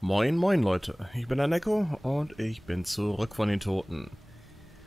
Moin moin Leute, ich bin der Neko und ich bin zurück von den Toten.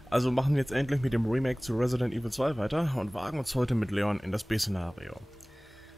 Also machen wir jetzt endlich mit dem Remake zu Resident Evil 2 weiter und wagen uns heute mit Leon in das B-Szenario.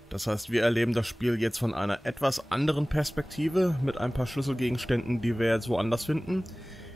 Das heißt, wir erleben das Spiel jetzt von einer etwas anderen Perspektive mit ein paar Schlüsselgegenständen, die wir jetzt woanders finden.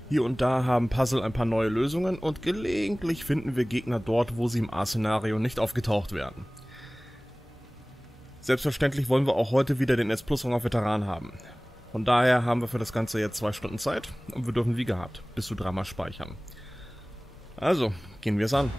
Hier und da haben Puzzle ein paar neue Lösungen und gelegentlich finden wir Gegner dort, wo sie im A-Szenario nicht aufgetaucht werden. Selbstverständlich wollen wir auch heute wieder den S Plus Rang auf Veteran haben. Von daher haben wir für das Ganze jetzt zwei Stunden Zeit und wir dürfen wie gehabt bis zu dreimal speichern. Also, gehen wir es an.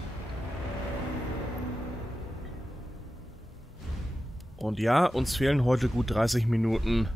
Und ja, uns fehlen heute gut 30 Minuten.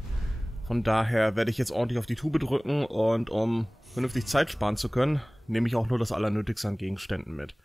Von daher werde ich jetzt ordentlich auf die Tube drücken und um vernünftig Zeit sparen zu können, nehme ich auch nur das Allernötigste an Gegenständen mit.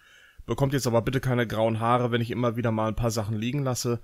Bekommt jetzt aber bitte keine grauen Haare, wenn ich immer wieder mal ein paar Sachen liegen lasse.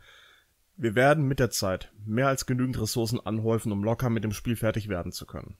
Wir werden mit der Zeit mehr als genügend Ressourcen anhäufen, um locker mit dem Spiel fertig werden zu können.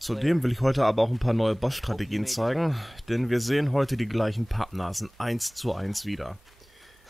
Zudem will ich heute aber auch ein paar neue Boss-Strategien zeigen, denn wir sehen heute die gleichen Pappnasen 1 zu 1 wieder.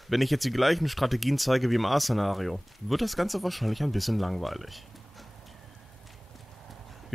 Wenn ich jetzt die gleichen Strategien zeige wie im A-Szenario, wird das Ganze wahrscheinlich ein bisschen langweilig.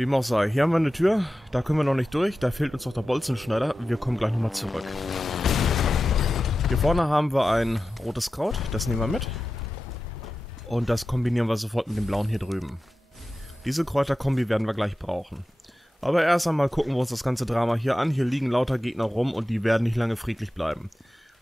Wie auch sei, hier haben wir eine Tür, da können wir noch nicht durch, da fehlt uns noch der Bolzenschneider, wir kommen gleich nochmal zurück. Hier vorne haben wir ein rotes Kraut, das nehmen wir mit. Und das kombinieren wir sofort mit dem blauen hier drüben. Diese Kräuterkombi werden wir gleich brauchen. Aber erst einmal gucken wir uns das ganze Drama hier an. Hier liegen lauter Gegner rum und die werden nicht lange friedlich bleiben.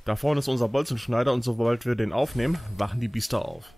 Da vorne ist unser Bolzenschneider und sobald wir den aufnehmen, wachen die Biester auf.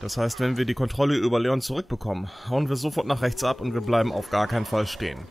Das heißt, wenn wir die Kontrolle über Leon zurückbekommen, hauen wir sofort nach rechts ab und wir bleiben auf gar keinen Fall stehen.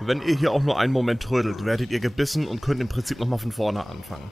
Wenn ihr hier auch nur einen Moment trödelt, werdet ihr gebissen und könnt im Prinzip nochmal von vorne anfangen.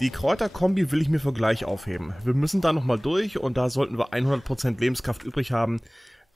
Die Kräuterkombi will ich mir für gleich aufheben. Wir müssen da nochmal durch und da sollten wir 100% Lebenskraft übrig haben,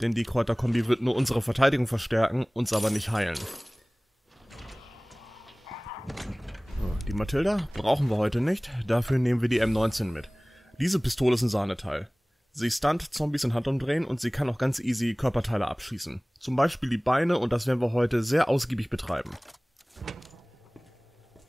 denn die Kräuterkombi wird nur unsere Verteidigung verstärken, uns aber nicht heilen. Die Matilda brauchen wir heute nicht, dafür nehmen wir die M19 mit. Diese Pistole ist ein Sahneteil. Sie stunt Zombies in Handumdrehen und sie kann auch ganz easy Körperteile abschießen. Zum Beispiel die Beine und das werden wir heute sehr ausgiebig betreiben.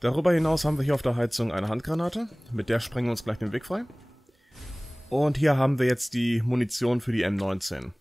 Darüber hinaus haben wir hier auf der Heizung eine Handgranate, mit der sprengen wir uns gleich den Weg frei. Und hier haben wir jetzt die Munition für die M19.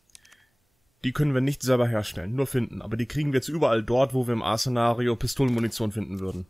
Die können wir nicht selber herstellen, nur finden, aber die kriegen wir jetzt überall dort, wo wir im A-Szenario Pistolenmunition finden würden.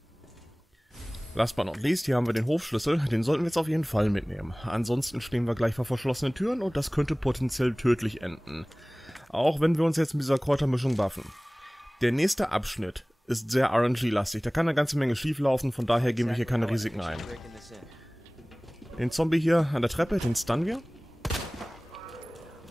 Last but not least, hier haben wir den Hofschlüssel, den sollten wir jetzt auf jeden Fall mitnehmen. Ansonsten stehen wir gleich vor verschlossenen Türen und das könnte potenziell tödlich enden. Auch wenn wir uns jetzt mit dieser Kräutermischung buffen. Der nächste Abschnitt ist sehr RNG-lastig, da kann eine ganze Menge schief laufen, von daher gehen wir hier keine Risiken ein. Den Zombie hier an der Treppe, den stunnen wir.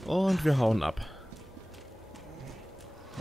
Und wir hauen ab.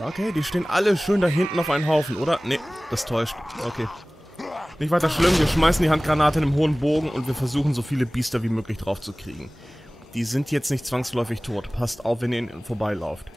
Okay, die stehen alle schön da hinten auf einen Haufen, oder? Ne, das täuscht. Okay. Nicht weiter schlimm, wir schmeißen die Handgranate in einem hohen Bogen und wir versuchen so viele Biester wie möglich drauf zu kriegen. Die sind jetzt nicht zwangsläufig tot. Passt auf, wenn ihr ihnen vorbeilauft.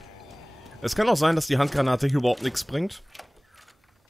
Es kann auch sein, dass die Handgranate hier überhaupt nichts bringt.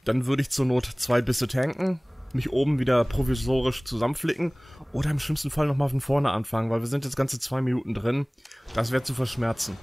Dann würde ich zur Not zwei Bisse tanken, mich oben wieder provisorisch zusammenflicken oder im schlimmsten Fall nochmal von vorne anfangen, weil wir sind jetzt ganze zwei Minuten drin. Das wäre zu verschmerzen.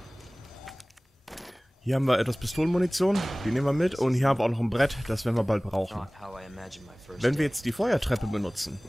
Hier haben wir etwas Pistolenmunition, die nehmen wir mit. Und hier haben wir auch noch ein Brett, das werden wir bald brauchen. Wenn wir jetzt die Feuertreppe benutzen,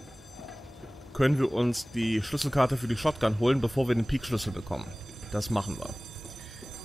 können wir uns die Schlüsselkarte für die Shotgun holen, bevor wir den Peak-Schlüssel bekommen. Das machen wir.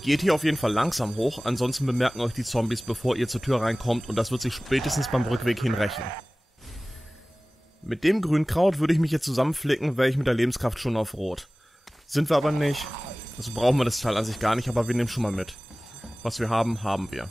Geht hier auf jeden Fall langsam hoch, ansonsten bemerken euch die Zombies, bevor ihr zur Tür reinkommt und das wird sich spätestens beim Rückweg hin rächen. Mit dem Grünkraut würde ich mich jetzt zusammenflicken, wäre ich mit der Lebenskraft schon auf Rot. Sind wir aber nicht, also brauchen wir das Teil an sich gar nicht, aber wir nehmen schon mal mit. Was wir haben, haben wir.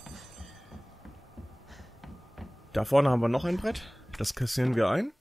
Da vorne haben wir noch ein Brett. Das kassieren wir ein.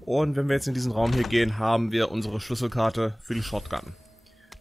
Und wenn wir jetzt in diesen Raum hier gehen, haben wir unsere Schlüsselkarte für die Shotgun.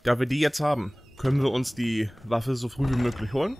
Da wir die jetzt haben, können wir uns die Waffe so früh wie möglich holen.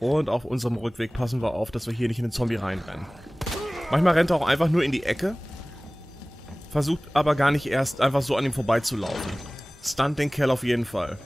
Und auf unserem Rückweg passen wir auf, dass wir hier nicht in den Zombie reinrennen. Manchmal rennt er auch einfach nur in die Ecke. Versucht aber gar nicht erst einfach so an ihm vorbeizulaufen. Stunt den Kerl auf jeden Fall.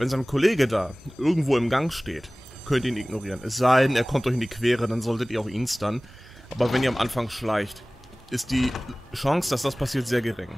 Wenn sein Kollege da irgendwo im Gang steht, könnt ihr ihn ignorieren. Es sei denn, er kommt euch in die Quere, dann solltet ihr auch ihn stunnen. Aber wenn ihr am Anfang schleicht, ist die Chance, dass das passiert, sehr gering.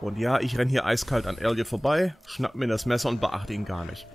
Und ja, ich renne hier eiskalt an Elliot vorbei, schnapp mir das Messer und beachte ihn gar nicht.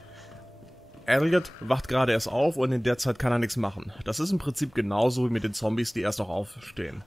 Elliot wacht gerade erst auf und in der Zeit kann er nichts machen. Das ist im Prinzip genauso wie mit den Zombies, die erst noch aufstehen.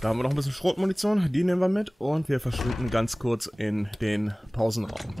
Da haben wir noch ein bisschen Schrotmunition, die nehmen wir mit und wir verschwinden ganz kurz in den Pausenraum.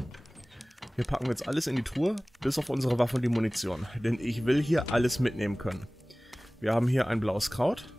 Hier packen wir jetzt alles in die Truhe, bis auf unsere Waffe und die Munition, denn ich will hier alles mitnehmen können. Wir haben hier ein blaues Kraut,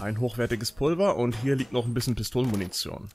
ein hochwertiges Pulver und hier liegt noch ein bisschen Pistolenmunition.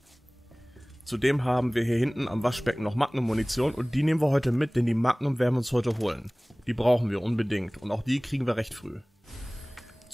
Zudem haben wir hier hinten am Waschbecken noch Magnum-Munition und die nehmen wir heute mit, denn die Magnum werden wir uns heute holen. Die brauchen wir unbedingt und auch die kriegen wir recht früh.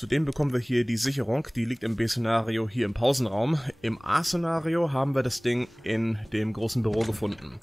Zudem bekommen wir hier die Sicherung, die liegt im B-Szenario hier im Pausenraum. Im A-Szenario haben wir das Ding in dem großen Büro gefunden.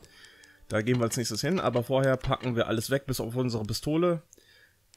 Da gehen wir als nächstes hin, aber vorher packen wir alles weg, bis auf unsere Pistole,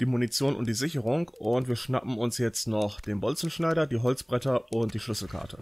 die Munition und die Sicherung. Und wir schnappen uns jetzt noch den Bolzenschneider, die Holzbretter und die Schlüsselkarte.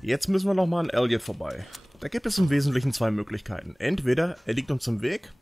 Jetzt müssen wir nochmal an Elliot vorbei. Da gibt es im Wesentlichen zwei Möglichkeiten. Entweder er liegt uns im Weg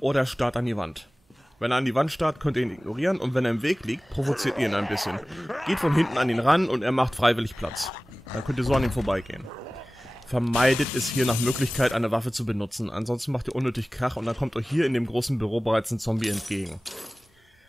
oder er starrt an die Wand. Wenn er an die Wand starrt, könnt ihr ihn ignorieren und wenn er im Weg liegt, provoziert ihr ihn ein bisschen. Geht von hinten an ihn ran und er macht freiwillig Platz. Dann könnt ihr so an ihm vorbeigehen. Vermeidet es hier nach Möglichkeit, eine Waffe zu benutzen, ansonsten macht ihr unnötig Krach und dann kommt euch hier in dem großen Büro bereits ein Zombie entgegen.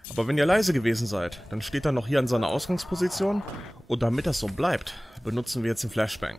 Aber wenn ihr leise gewesen seid, dann steht er noch hier an seiner Ausgangsposition. Und damit das so bleibt, benutzen wir jetzt den Flashbang.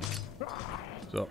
So.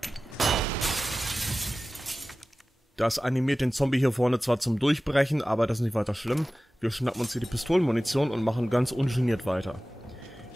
Das animiert den Zombie hier vorne zwar zum Durchbrechen, aber das ist nicht weiter schlimm. Wir schnappen uns hier die Pistolenmunition und machen ganz ungeniert weiter.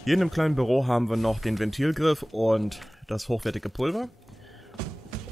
Hier in dem kleinen Büro haben wir noch den Ventilgriff und das hochwertige Pulver.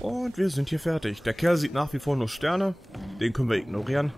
Und wir sind hier fertig. Der Kerl sieht nach wie vor nur Sterne. Den können wir ignorieren.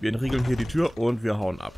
Wir entriegeln hier die Tür und wir hauen ab.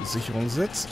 Die Sicherung sitzt.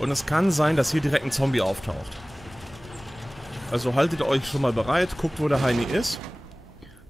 Und es kann sein, dass hier direkt ein Zombie auftaucht. Also haltet euch schon mal bereit, guckt, wo der Heini ist.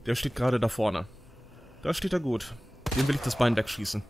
Der steht gerade da vorne. Da steht er gut. Dem will ich das Bein wegschießen.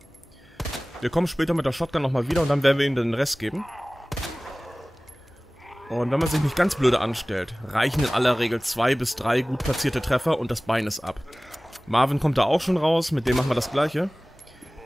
Wir kommen später mit der Shotgun nochmal wieder und dann werden wir ihm den Rest geben. Und wenn man sich nicht ganz blöde anstellt, reichen in aller Regel zwei bis drei gut platzierte Treffer und das Bein ist ab. Marvin kommt da auch schon raus, mit dem machen wir das gleiche.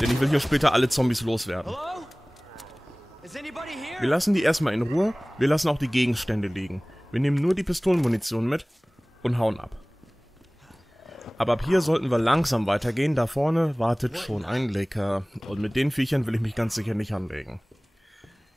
Denn ich will hier später alle Zombies loswerden. Wir lassen die erstmal in Ruhe, wir lassen auch die Gegenstände liegen. Wir nehmen nur die Pistolenmunition mit und hauen ab. Aber ab hier sollten wir langsam weitergehen, da vorne wartet schon ein Lecker. Und mit den Viechern will ich mich ganz sicher nicht anlegen.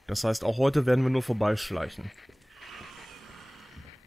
Das heißt, auch heute werden wir nur vorbeischleichen.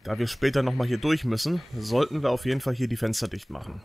Da wir später nochmal hier durch müssen, sollten wir auf jeden Fall hier die Fenster dicht machen.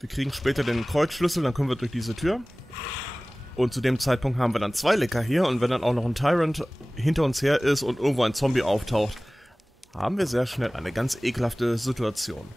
Wir kriegen später den Kreuzschlüssel, dann können wir durch diese Tür. Und zu dem Zeitpunkt haben wir dann zwei Lecker hier und wenn dann auch noch ein Tyrant hinter uns her ist und irgendwo ein Zombie auftaucht, haben wir sehr schnell eine ganz ekelhafte Situation.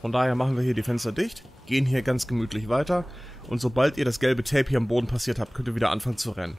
Von daher machen wir hier die Fenster dicht, gehen hier ganz gemütlich weiter und sobald ihr das gelbe Tape hier am Boden passiert habt, könnt ihr wieder anfangen zu rennen.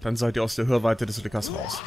Dann seid ihr aus der Hörweite des Leckers raus.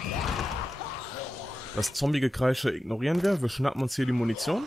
Das Zombie-Gekreische ignorieren wir, wir schnappen uns hier die Munition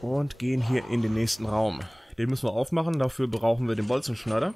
und gehen hier in den nächsten Raum. Den müssen wir aufmachen, dafür brauchen wir den Bolzenschneider.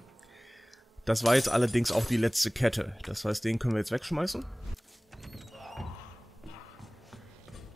Das war jetzt allerdings auch die letzte Kette. Das heißt, den können wir jetzt wegschmeißen.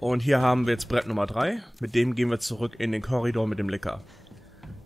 Und hier haben wir jetzt Brett Nummer 3. Mit dem gehen wir zurück in den Korridor mit dem Licker.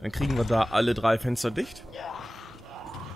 Dann kriegen wir da alle drei Fenster dicht.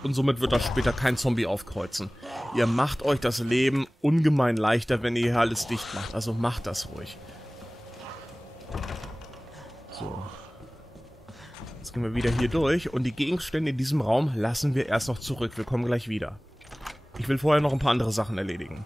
Und somit wird da später kein Zombie aufkreuzen. Ihr macht euch das Leben ungemein leichter, wenn ihr hier alles dicht macht. Also macht das ruhig. So. Jetzt gehen wir wieder hier durch und die Gegenstände in diesem Raum lassen wir erst noch zurück. Wir kommen gleich wieder. Ich will vorher noch ein paar andere Sachen erledigen.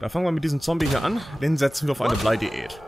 Da fangen wir mit diesem Zombie hier an. Den setzen wir auf eine Bleidiät.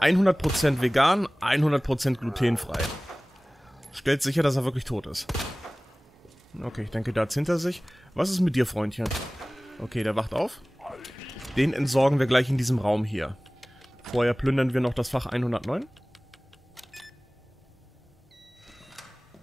100% vegan, 100% glutenfrei. Stellt sicher, dass er wirklich tot ist. Okay, ich denke, da hat's hinter sich. Was ist mit dir, Freundchen? Okay, der wacht auf. Den entsorgen wir gleich in diesem Raum hier. Vorher plündern wir noch das Fach 109.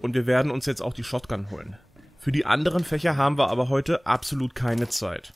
Und wir werden uns jetzt auch die Shotgun holen. Für die anderen Fächer haben wir aber heute absolut keine Zeit.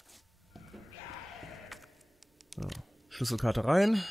So. Schlüsselkarte rein.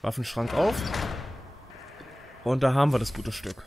Waffenschrank auf. Und da haben wir das gute Stück.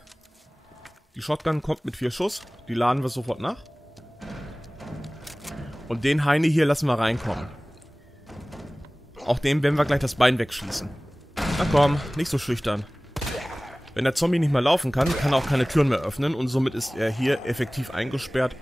Die Shotgun kommt mit vier Schuss. Die laden wir sofort nach. Und den Heini hier lassen wir reinkommen. Auch dem werden wir gleich das Bein wegschießen. Na komm, nicht so schüchtern. Wenn der Zombie nicht mehr laufen kann, kann er auch keine Türen mehr öffnen und somit ist er hier effektiv eingesperrt.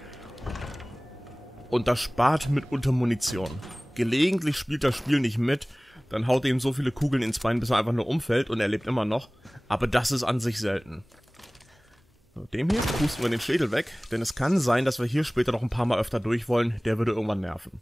Und das spart mitunter Munition. Gelegentlich spielt das Spiel nicht mit, Dann haut er ihm so viele Kugeln ins Bein, bis er einfach nur umfällt und er lebt immer noch. Aber das ist an sich selten. So, dem hier pusten wir den Schädel weg, denn es kann sein, dass wir hier später noch ein paar Mal öfter durch wollen. Der würde irgendwann nerven.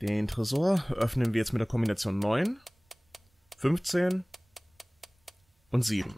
Den Tresor öffnen wir jetzt mit der Kombination 9, 15 und 7.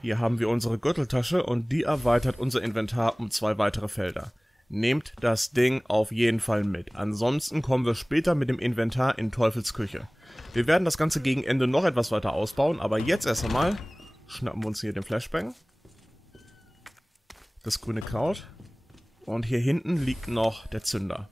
Hier haben wir unsere Gürteltasche und die erweitert unser Inventar um zwei weitere Felder. Nehmt das Ding auf jeden Fall mit. Ansonsten kommen wir später mit dem Inventar in Teufels Küche. Wir werden das Ganze gegen Ende noch etwas weiter ausbauen, aber jetzt erst einmal schnappen wir uns hier den Flashbang. Das grüne Kraut. Und hier hinten liegt noch der Zünder.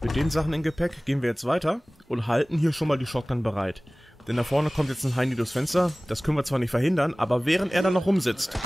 Mit den Sachen im Gepäck gehen wir jetzt weiter und halten hier schon mal die Shotgun bereit. Denn da vorne kommt jetzt ein Heini durchs Fenster. Das können wir zwar nicht verhindern, aber während er da noch rumsitzt,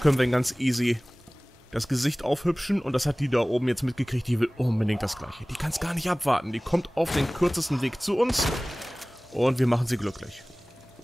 können wir ihn ganz easy das Gesicht aufhübschen. Und das hat die da oben jetzt mitgekriegt. Die will unbedingt das gleiche. Die kann es gar nicht abwarten. Die kommt auf den kürzesten Weg zu uns. Und wir machen sie glücklich.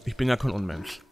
Ich bin ja kein Unmensch.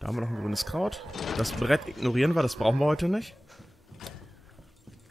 Da haben wir noch ein grünes Kraut. Das Brett ignorieren wir, das brauchen wir heute nicht.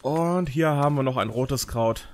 Und hier haben wir noch ein rotes Kraut.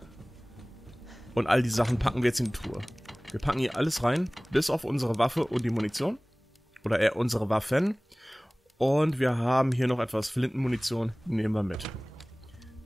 Und all die Sachen packen wir jetzt in die Truhe. Wir packen hier alles rein, bis auf unsere Waffe und die Munition. Oder eher unsere Waffen. Und wir haben hier noch etwas Flintenmunition, nehmen wir mit.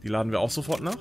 Die laden wir auch sofort nach.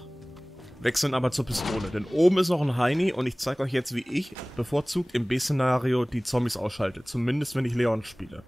Wechseln aber zur Pistole, denn oben ist noch ein Heini und ich zeige euch jetzt, wie ich bevorzugt im B-Szenario die Zombies ausschalte. Zumindest, wenn ich Leon spiele.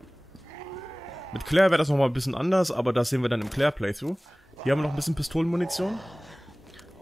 Mit Claire wäre das nochmal ein bisschen anders, aber das sehen wir dann im Claire-Playthrough. Hier haben wir noch ein bisschen Pistolenmunition.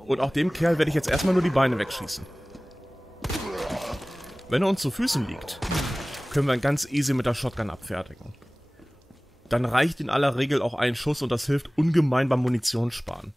Und auch dem Kerl werde ich jetzt erstmal nur die Beine wegschießen. Wenn er uns zu Füßen liegt, können wir ihn ganz easy mit der Shotgun abfertigen. Dann reicht in aller Regel auch ein Schuss und das hilft ungemein beim Munitionssparen.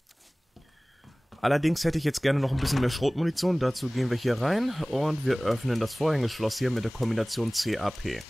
Allerdings hätte ich jetzt gerne noch ein bisschen mehr Schrotmunition. Dazu gehen wir hier rein und wir öffnen das Vorhängeschloss hier mit der Kombination CAP.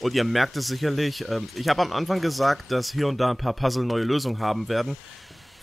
Und ihr merkt es sicherlich, ähm, ich habe am Anfang gesagt, dass hier und da ein paar Puzzle neue Lösungen haben werden.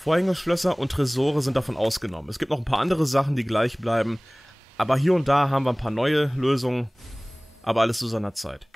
Vorhängeschlösser und Tresore sind davon ausgenommen. Es gibt noch ein paar andere Sachen, die gleich bleiben, aber hier und da haben wir ein paar neue Lösungen, aber alles zu seiner Zeit.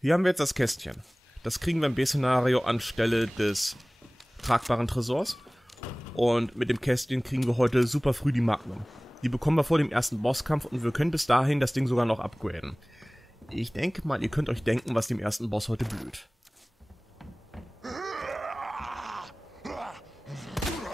Hier haben wir jetzt das Kästchen. Das kriegen wir im B-Szenario anstelle des tragbaren Tresors. Und mit dem Kästchen kriegen wir heute super früh die Magnum. Die bekommen wir vor dem ersten Bosskampf und wir können bis dahin das Ding sogar noch upgraden. Ich denke mal, ihr könnt euch denken, was dem ersten Boss heute blüht.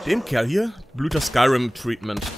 Dem Kerl hier blüht das Skyrim Treatment.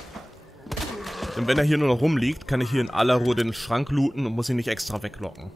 Denn wenn er hier nur noch rumliegt, kann ich hier in aller Ruhe den Schrank looten und muss ihn nicht extra weglocken.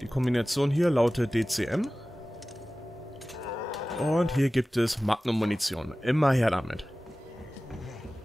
Die Kombination hier lautet DCM. Und hier gibt es Magnum-Munition. Immer her damit.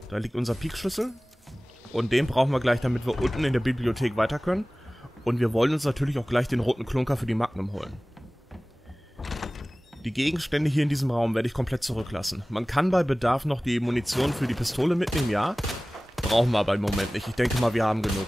Da liegt unser Peak-Schlüssel. Und den brauchen wir gleich, damit wir unten in der Bibliothek weiter können. Und wir wollen uns natürlich auch gleich den roten Klunker für die Magnum holen. Die Gegenstände hier in diesem Raum werde ich komplett zurücklassen. Man kann bei Bedarf noch die Munition für die Pistole mitnehmen, ja. Brauchen wir aber im Moment nicht. Ich denke mal, wir haben genug.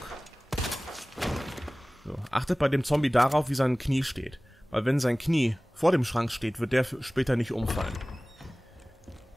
So, achtet bei dem Zombie darauf, wie sein Knie steht. Weil wenn sein Knie vor dem Schrank steht, wird der später nicht umfallen.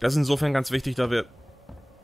Das ist insofern ganz wichtig, da wir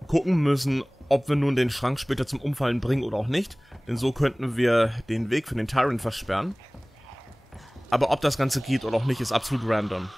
gucken müssen, ob wir nun den Schrank später zum Umfallen bringen oder auch nicht. Denn so könnten wir den Weg für den Tyrant versperren. Aber ob das Ganze geht oder auch nicht, ist absolut random.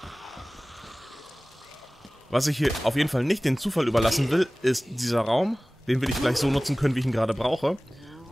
Was ich hier auf jeden Fall nicht den Zufall überlassen will, ist dieser Raum. Den will ich gleich so nutzen können, wie ich ihn gerade brauche.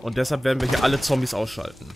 Und deshalb werden wir hier alle Zombies ausschalten.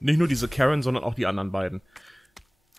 Nicht nur diese Karen, sondern auch die anderen beiden.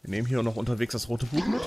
Wir nehmen hier noch unterwegs das rote Buch mit.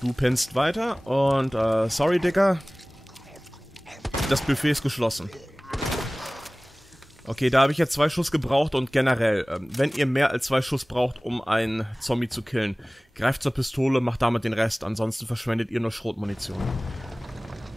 Du pennst weiter und, äh, sorry, Dicker. Das Buffet ist geschlossen. Okay, da habe ich jetzt zwei Schuss gebraucht und generell, ähm, wenn ihr mehr als zwei Schuss braucht, um einen Zombie zu killen, greift zur Pistole, macht damit den Rest, ansonsten verschwendet ihr nur Schrotmunition.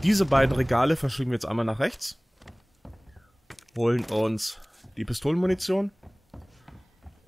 Diese beiden Regale verschieben wir jetzt einmal nach rechts. Holen uns die Pistolenmunition.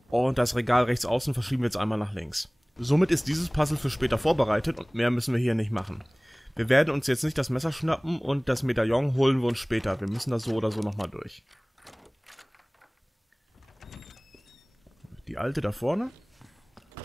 Und das Regal rechts außen verschieben wir jetzt einmal nach links. Somit ist dieses Puzzle für später vorbereitet und mehr müssen wir hier nicht machen. Wir werden uns jetzt nicht das Messer schnappen und das Medaillon holen wir uns später. Wir müssen da so oder so nochmal durch. Die alte da vorne.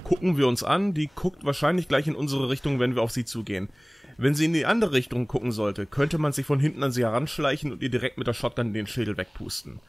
Gucken wir uns an. Die guckt wahrscheinlich gleich in unsere Richtung, wenn wir auf sie zugehen. Wenn sie in die andere Richtung gucken sollte, könnte man sich von hinten an sie heranschleichen und ihr direkt mit der Shotgun den Schädel wegpusten.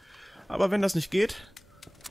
Aber wenn das nicht geht,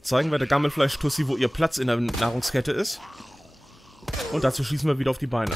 zeigen wir der Gammelfleisch-Tussi, wo ihr Platz in der Nahrungskette ist. Und dazu schießen wir wieder auf die Beine.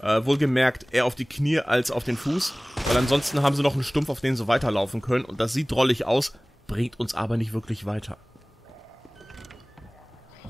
Äh, wohlgemerkt, eher auf die Knie als auf den Fuß, weil ansonsten haben sie noch einen Stumpf, auf den sie weiterlaufen können. Und das sieht drollig aus, bringt uns aber nicht wirklich weiter.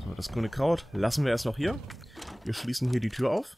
So, das grüne Kraut lassen wir erst noch hier. Wir schließen hier die Tür auf.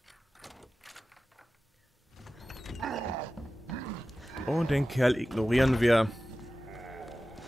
Und den Kerl ignorieren wir.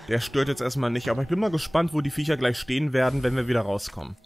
Der stört jetzt erstmal nicht, aber ich bin mal gespannt, wo die Viecher gleich stehen werden, wenn wir wieder rauskommen.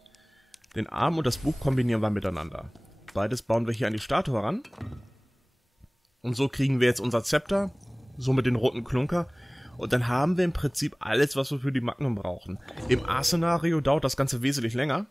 Den Arm und das Buch kombinieren wir miteinander. Beides bauen wir hier an die Statue ran. Und so kriegen wir jetzt unser Zepter, somit den roten Klunker. Und dann haben wir im Prinzip alles, was wir für die Magnum brauchen. Im A-Szenario dauert das Ganze wesentlich länger.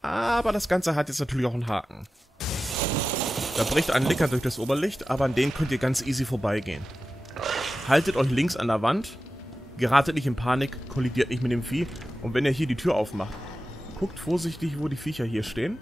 Aber das Ganze hat jetzt natürlich auch einen Haken. Da bricht ein Licker durch das Oberlicht, aber an den könnt ihr ganz easy vorbeigehen. Haltet euch links an der Wand, geratet nicht in Panik, kollidiert nicht mit dem Vieh und wenn ihr hier die Tür aufmacht, guckt vorsichtig, wo die Viecher hier stehen.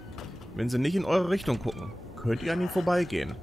Wenn sie nicht in eure Richtung gucken, könnt ihr an ihnen vorbeigehen.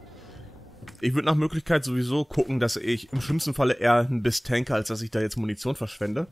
Ich würde nach Möglichkeit sowieso gucken, dass ich im schlimmsten Falle eher ein Biss tanke, als dass ich da jetzt Munition verschwende.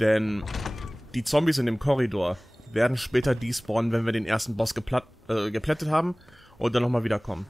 Denn die Zombies in dem Korridor werden später despawnen, wenn wir den ersten Boss äh, geplättet haben und dann nochmal wiederkommen.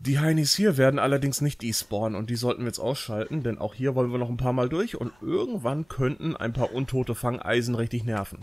Die Heinis hier werden allerdings nicht despawnen und die sollten wir jetzt ausschalten, denn auch hier wollen wir noch ein paar Mal durch und irgendwann könnten ein paar untote Fangeisen richtig nerven.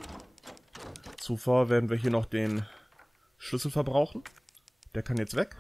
Zuvor werden wir hier noch den Schlüssel verbrauchen. Der kann jetzt weg.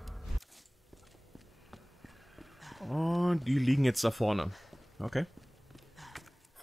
Und die liegen jetzt da vorne. Okay.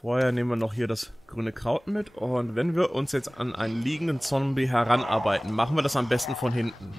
Vorher nehmen wir noch hier das grüne Kraut mit. Und wenn wir uns jetzt an einen liegenden Zombie heranarbeiten, machen wir das am besten von hinten.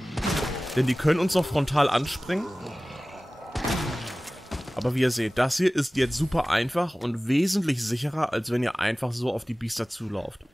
Denn die können uns noch frontal anspringen. Aber wie ihr seht, das hier ist jetzt super einfach und wesentlich sicherer, als wenn ihr einfach so auf die Biester zulauft.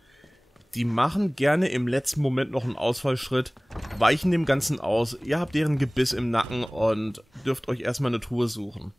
Die machen gerne im letzten Moment noch einen Ausfallschritt, weichen dem Ganzen aus, ihr habt deren Gebiss im Nacken und dürft euch erstmal eine Truhe suchen.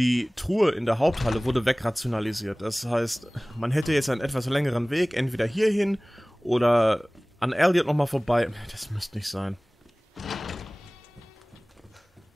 Die Truhe in der Haupthalle wurde wegrationalisiert. Das heißt, man hätte jetzt einen etwas längeren Weg, entweder hierhin oder an Elliot nochmal vorbei. Das müsste nicht sein.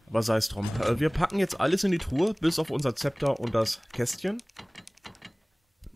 Aber sei es drum. Äh, wir packen jetzt alles in die Truhe, bis auf unser Zepter und das Kästchen.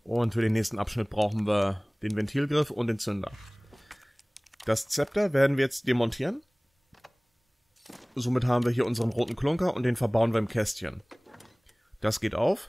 Und für den nächsten Abschnitt brauchen wir den Ventilgriff und den Zünder. Das Zepter werden wir jetzt demontieren. Somit haben wir hier unseren roten Klunker und den verbauen wir im Kästchen. Das geht auf.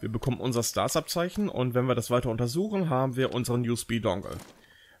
Wir bekommen unser Stars-Abzeichen und wenn wir das weiter untersuchen, haben wir unseren USB-Dongle.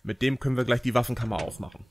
Mit dem können wir gleich die Waffenkammer aufmachen.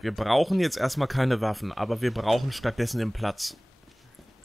Wir brauchen jetzt erstmal keine Waffen, aber wir brauchen stattdessen den Platz.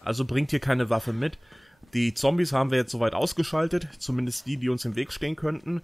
Also bringt hier keine Waffe mit. Die Zombies haben wir jetzt soweit ausgeschaltet, zumindest die, die uns im Weg stehen könnten.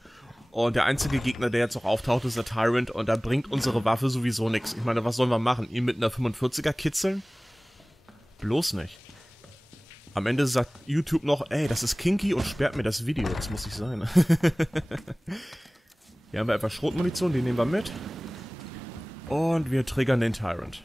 Und der einzige Gegner, der jetzt noch auftaucht, ist der Tyrant und da bringt unsere Waffe sowieso nichts. Ich meine, was sollen wir machen? Ihn mit einer 45er kitzeln? Bloß nicht. Am Ende sagt YouTube noch, ey, das ist kinky und sperrt mir das Video. Das muss nicht sein. Hier haben wir einfach Schrotmunition, die nehmen wir mit. Und wir triggern den Tyrant.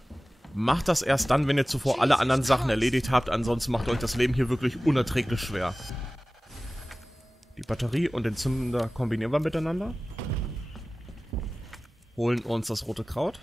Macht das erst dann, wenn ihr zuvor alle anderen Sachen erledigt habt, ansonsten macht euch das Leben hier wirklich unerträglich schwer. Die Batterie und den Zünder kombinieren wir miteinander. Holen uns das rote Kraut.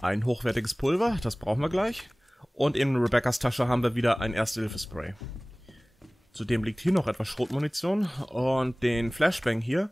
Ein hochwertiges Pulver, das brauchen wir gleich. Und in Rebecca's Tasche haben wir wieder ein Erste-Hilfe-Spray. Zudem liegt hier noch etwas Schrotmunition und den Flashbang hier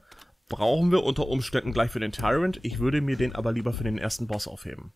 brauchen wir unter Umständen gleich für den Tyrant. Ich würde mir den aber lieber für den ersten Boss aufheben.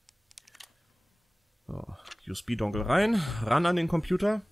So, USB-Dongle rein, ran an den Computer.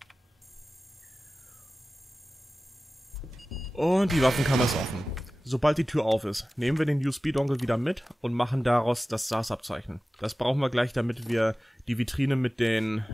Und die Waffenkammer ist offen. Sobald die Tür auf ist, nehmen wir den USB-Dongle wieder mit und machen daraus das SAS-Abzeichen. Das brauchen wir gleich, damit wir die Vitrine mit den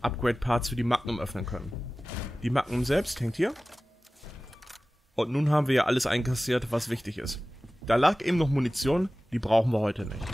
Upgrade-Parts für die Magnum öffnen können. Die Magnum selbst hängt hier. Und nun haben wir ja alles einkassiert, was wichtig ist. Da lag eben noch Munition, die brauchen wir heute nicht.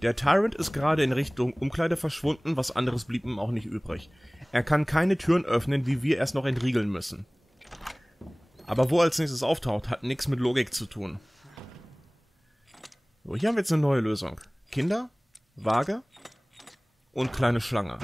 Der Tyrant ist gerade in Richtung Umkleide verschwunden, was anderes blieb ihm auch nicht übrig. Er kann keine Türen öffnen, die wir erst noch entriegeln müssen. Aber wo als nächstes auftaucht, hat nichts mit Logik zu tun. So, hier haben wir jetzt eine neue Lösung. Kinder, Waage und kleine Schlange.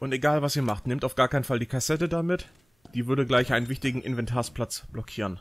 Und egal was ihr macht, nehmt auf gar keinen Fall die Kassette damit. Die würde gleich einen wichtigen Inventarsplatz blockieren.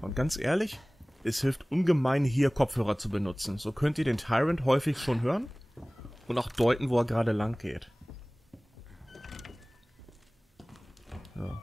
Und ganz ehrlich, es hilft ungemein hier Kopfhörer zu benutzen. So könnt ihr den Tyrant häufig schon hören Und auch deuten, wo er gerade lang geht. Ja.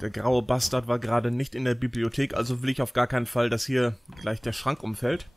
Der graue Bastard war gerade nicht in der Bibliothek, also will ich auf gar keinen Fall, dass hier gleich der Schrank umfällt.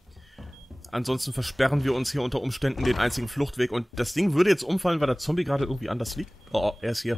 Ansonsten versperren wir uns hier unter Umständen den einzigen Fluchtweg. Und das Ding würde jetzt umfallen, weil der Zombie gerade irgendwie anders liegt. Oh, oh, er ist hier.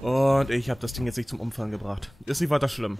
Und ich habe das Ding jetzt nicht zum Umfallen gebracht. Ist nicht weiter schlimm.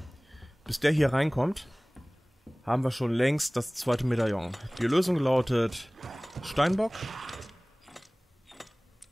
Bis der hier reinkommt, haben wir schon längst das zweite Medaillon. Die Lösung lautet Steinbock,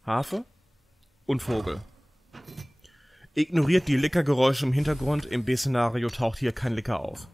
Harfe und Vogel. Ignoriert die Lickergeräusche im Hintergrund, im B-Szenario taucht hier kein Licker auf.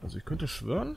Also ich könnte schwören.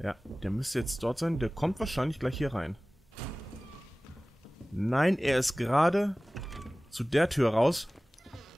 Ja, der müsste jetzt dort sein. Der kommt wahrscheinlich gleich hier rein. Nein, er ist gerade zu der Tür raus,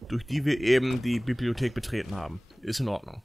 durch die wir eben die Bibliothek betreten haben. Ist in Ordnung.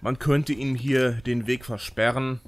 Man könnte ihm hier den Weg versperren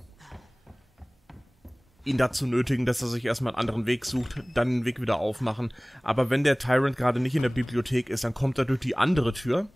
ihn dazu nötigen, dass er sich erstmal einen anderen Weg sucht, dann den Weg wieder aufmachen. Aber wenn der Tyrant gerade nicht in der Bibliothek ist, dann kommt er durch die andere Tür.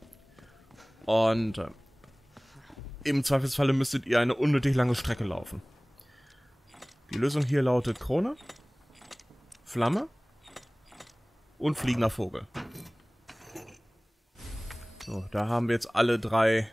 Und äh, im Zweifelsfalle müsstet ihr eine unnötig lange Strecke laufen. Die Lösung hier lautet Krone, Flamme und fliegender Vogel. So, da haben wir jetzt alle drei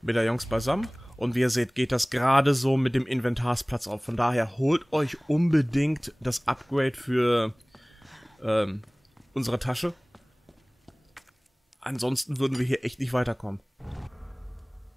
Medaillons beisammen. Und wie ihr seht, geht das gerade so mit dem Inventarsplatz auf. Von daher holt euch unbedingt das Upgrade für ähm, unsere Tasche. Ansonsten würden wir hier echt nicht weiterkommen.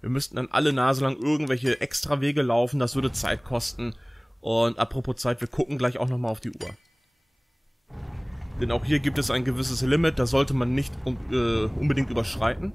Wir müssten dann alle Nase lang irgendwelche extra Wege laufen, das würde Zeit kosten. Und apropos Zeit, wir gucken gleich auch nochmal auf die Uhr. Denn auch hier gibt es ein gewisses Limit, das sollte man nicht äh, unbedingt überschreiten.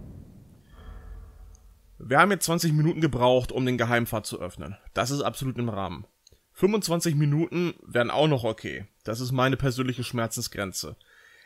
Wir haben jetzt 20 Minuten gebraucht, um den Geheimpfad zu öffnen. Das ist absolut im Rahmen. 25 Minuten wären auch noch okay. Das ist meine persönliche Schmerzensgrenze.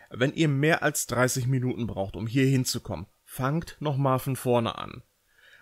Wenn ihr mehr als 30 Minuten braucht, um hier hinzukommen, fangt nochmal von vorne an.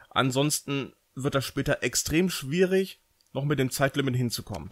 Ansonsten wird das später extrem schwierig, noch mit dem Zeitlimit hinzukommen.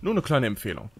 Nur eine kleine Empfehlung.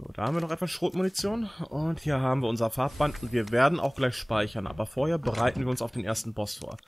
So, da haben wir noch etwas Schrotmunition. Und hier haben wir unser Farbband. Und wir werden auch gleich speichern. Aber vorher bereiten wir uns auf den ersten Boss vor.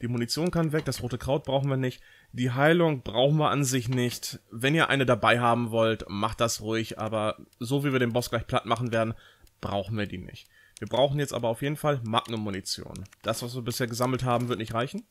Die Munition kann weg, das rote Kraut brauchen wir nicht. Die Heilung brauchen wir an sich nicht. Wenn ihr eine dabei haben wollt, macht das ruhig. Aber so wie wir den Boss gleich platt machen werden, brauchen wir die nicht. Wir brauchen jetzt aber auf jeden Fall Magnum-Munition. Das, was wir bisher gesammelt haben, wird nicht reichen.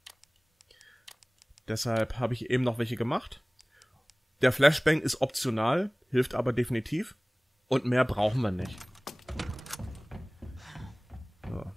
Deshalb habe ich eben noch welche gemacht. Der Flashbang ist optional, hilft aber definitiv. Und mehr brauchen wir nicht. So.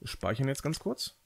Wir speichern jetzt ganz kurz.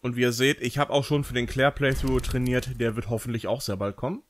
Und wie ihr seht, ich habe auch schon für den Claire Playthrough trainiert. Der wird hoffentlich auch sehr bald kommen.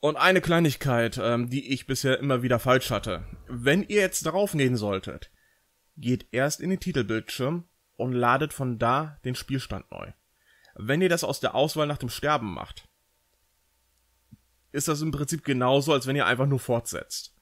Und eine Kleinigkeit, ähm, die ich bisher immer wieder falsch hatte. Wenn ihr jetzt draufgehen solltet, geht erst in den Titelbildschirm und ladet von da den Spielstand neu. Wenn ihr das aus der Auswahl nach dem Sterben macht, ist das im Prinzip genauso, als wenn ihr einfach nur fortsetzt.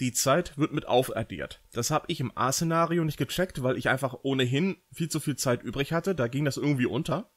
Die Zeit wird mit aufaddiert. Das habe ich im A-Szenario nicht gecheckt, weil ich einfach ohnehin viel zu viel Zeit übrig hatte. Da ging das irgendwie unter.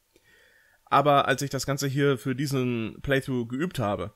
Aber als ich das Ganze hier für diesen Playthrough geübt habe,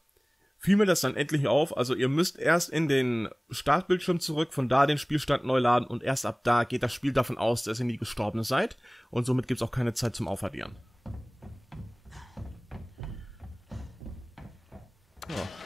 fiel mir das dann endlich auf. Also ihr müsst erst in den Startbildschirm zurück, von da den Spielstand neu laden und erst ab da geht das Spiel davon aus, dass ihr nie gestorben seid. Und somit gibt es auch keine Zeit zum Aufaddieren.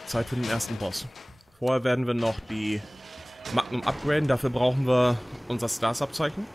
Zeit für den ersten Boss. Vorher werden wir noch die Magnum upgraden. Dafür brauchen wir unser Stars-Abzeichen.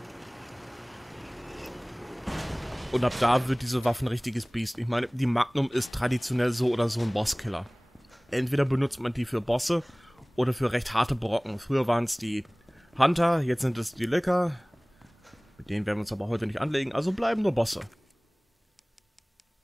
Und ab da wird diese Waffe ein richtiges Biest. Ich meine, die Magnum ist traditionell so oder so ein Bosskiller. Entweder benutzt man die für Bosse oder für recht harte Brocken. Früher waren es die Hunter, jetzt sind es die Licker. Mit denen werden wir uns aber heute nicht anlegen, also bleiben nur Bosse.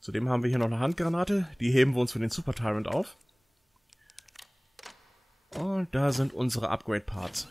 Zudem haben wir hier noch eine Handgranate, die heben wir uns für den Super Tyrant auf. Und da sind unsere Upgrade-Parts.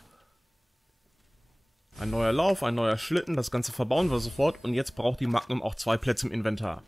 Ein neuer Lauf, ein neuer Schlitten, das Ganze verbauen wir sofort und jetzt braucht die Magnum auch zwei Plätze im Inventar.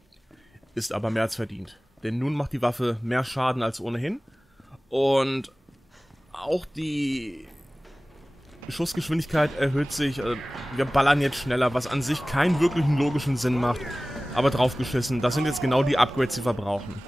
Ist aber mehr als verdient. Denn nun macht die Waffe mehr Schaden als ohnehin. Und auch die Schussgeschwindigkeit erhöht sich. Äh, wir ballern jetzt schneller, was an sich keinen wirklichen logischen Sinn macht. Aber draufgeschissen, das sind jetzt genau die Upgrades, die wir brauchen.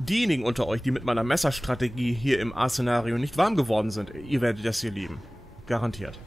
Diejenigen unter euch, die mit meiner Messerstrategie hier im A-Szenario nicht warm geworden sind, ihr werdet das hier lieben. Garantiert.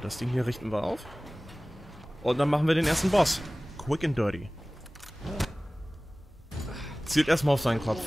Das Ding hier richten wir auf. Und dann machen wir den ersten Boss. Quick and dirty. Zielt erstmal auf seinen Kopf.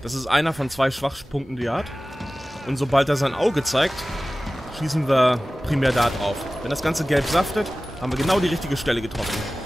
Das ist einer von zwei Schwachpunkten, die er hat. Und sobald er sein Auge zeigt, schießen wir primär da drauf. Wenn das Ganze gelb saftet, haben wir genau die richtige Stelle getroffen.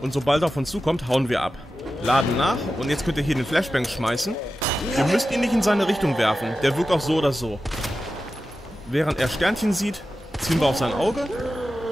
Und sobald er auf uns zukommt, hauen wir ab. Laden nach und jetzt könnt ihr hier den Flashbang schmeißen. Ihr müsst ihn nicht in seine Richtung werfen. Der wirkt auch so oder so. Während er Sternchen sieht, ziehen wir auf sein Auge.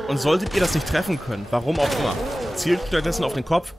Und solltet ihr das nicht treffen können, warum auch immer, zielt stattdessen auf den Kopf.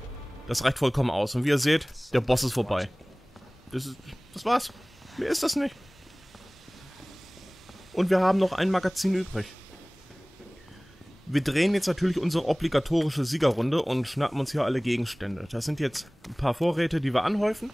Das reicht vollkommen aus. Und wie ihr seht, der Boss ist vorbei. Das, ist, das war's. Mehr ist das nicht. Und wir haben noch ein Magazin übrig. Wir drehen jetzt natürlich unsere obligatorische Siegerrunde und schnappen uns hier alle Gegenstände. Das sind jetzt ein paar Vorräte, die wir anhäufen.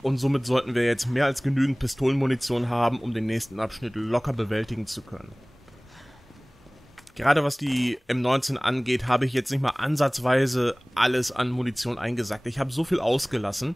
Und somit sollten wir jetzt mehr als genügend Pistolenmunition haben, um den nächsten Abschnitt locker bewältigen zu können. Gerade was die M19 angeht, habe ich jetzt nicht mal ansatzweise alles an Munition eingesackt. Ich habe so viel ausgelassen.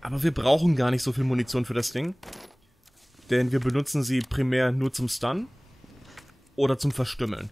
Aber wir brauchen gar nicht so viel Munition für das Ding. Denn wir benutzen sie primär nur zum Stun oder zum Verstümmeln.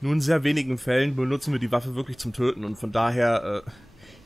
Nur in sehr wenigen Fällen benutzen wir die Waffe wirklich zum Töten und von daher äh,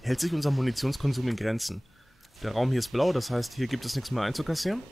hält sich unser Munitionskonsum in Grenzen. Der Raum hier ist blau, das heißt, hier gibt es nichts mehr einzukassieren.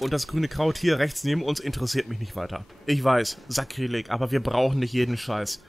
Und das grüne Kraut hier rechts neben uns interessiert mich nicht weiter. Ich weiß, Sakrileg, aber wir brauchen nicht jeden Scheiß.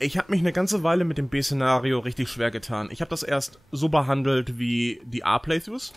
Ich habe mich eine ganze Weile mit dem B-Szenario richtig schwer getan. Ich habe das erst so behandelt wie die A-Playthroughs.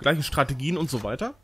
Gleiche Strategien und so weiter.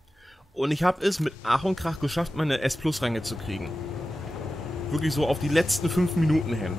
Und ich habe es mit Ach und Krach geschafft, meine S-Plus-Ränge zu kriegen. Wirklich so auf die letzten 5 Minuten hin.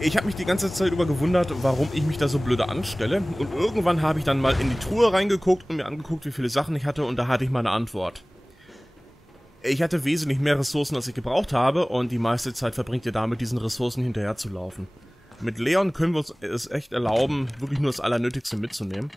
Ich habe mich die ganze Zeit über gewundert, warum ich mich da so blöde anstelle. Und irgendwann habe ich dann mal in die Truhe reingeguckt und mir angeguckt, wie viele Sachen ich hatte. Und da hatte ich meine Antwort. Ich hatte wesentlich mehr Ressourcen, als ich gebraucht habe. Und die meiste Zeit verbringt ihr damit, diesen Ressourcen hinterher zu laufen. Mit Leon können wir uns es echt erlauben, wirklich nur das Allernötigste mitzunehmen.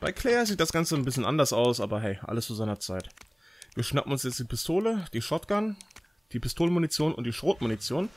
Bei Claire sieht das Ganze ein bisschen anders aus, aber hey, alles zu seiner Zeit. Wir schnappen uns jetzt die Pistole, die Shotgun, die Pistolenmunition und die Schrotmunition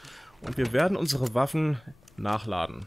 und wir werden unsere Waffen nachladen.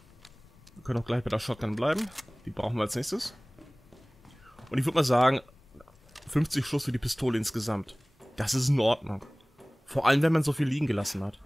Wir können auch gleich bei der Shotgun bleiben. Die brauchen wir als nächstes. Und ich würde mal sagen, 50 Schuss für die Pistole insgesamt. Das ist in Ordnung. Vor allem, wenn man so viel liegen gelassen hat.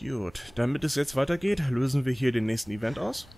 Gut, damit es jetzt weitergeht, lösen wir hier den nächsten Event aus.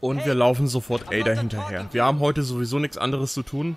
Und wir laufen sofort Ada hinterher. Wir haben heute sowieso nichts anderes zu tun.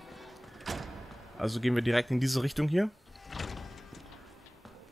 Also gehen wir direkt in diese Richtung hier.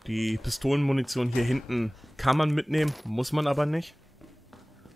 Die Pistolenmunition hier hinten kann man mitnehmen, muss man aber nicht.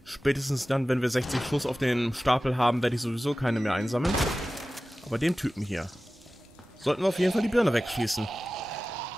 Spätestens dann, wenn wir 60 Schuss auf den Stapel haben, werde ich sowieso keine mehr einsammeln. Aber dem Typen hier sollten wir auf jeden Fall die Birne wegschießen.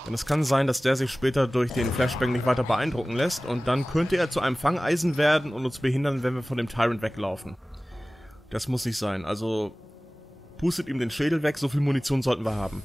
Denn es kann sein, dass der sich später durch den Flashbang nicht weiter beeindrucken lässt und dann könnte er zu einem Fangeisen werden und uns behindern, wenn wir von dem Tyrant weglaufen. Das muss nicht sein. Also pustet ihm den Schädel weg, so viel Munition sollten wir haben.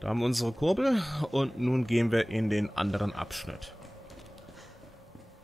Da haben wir unsere Kurbel und nun gehen wir in den anderen Abschnitt.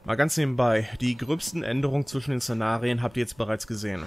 Mal ganz nebenbei, die gröbsten Änderungen zwischen den Szenarien habt ihr jetzt bereits gesehen.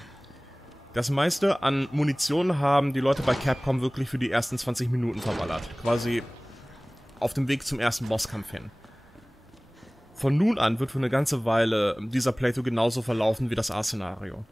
Das meiste an Munition haben die Leute bei Capcom wirklich für die ersten 20 Minuten verballert. Quasi auf dem Weg zum ersten Bosskampf hin. Von nun an wird für eine ganze Weile dieser Playthrough genauso verlaufen wie das A-Szenario.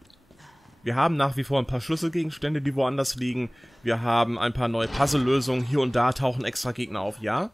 Wir haben nach wie vor ein paar Schlüsselgegenstände, die woanders liegen. Wir haben ein paar neue Puzzle-Lösungen. Hier und da tauchen extra Gegner auf, ja.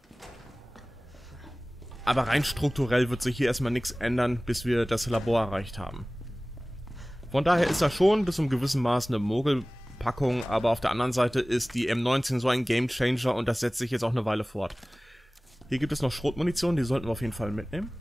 Aber rein strukturell wird sich hier erstmal nichts ändern, bis wir das Labor erreicht haben. Von daher ist das schon bis zum gewissen Maß eine Mogelpackung, aber auf der anderen Seite ist die M19 so ein Gamechanger und das setzt sich jetzt auch eine Weile fort. Hier gibt es noch Schrotmunition, die sollten wir auf jeden Fall mitnehmen.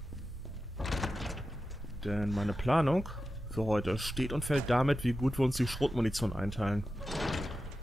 Denn meine Planung für heute steht und fällt damit, wie gut wir uns die Schrotmunition einteilen.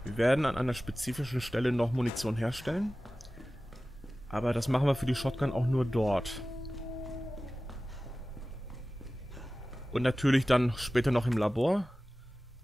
Wir werden an einer spezifischen Stelle noch Munition herstellen. Aber das machen wir für die Shotgun auch nur dort. Und natürlich dann später noch im Labor.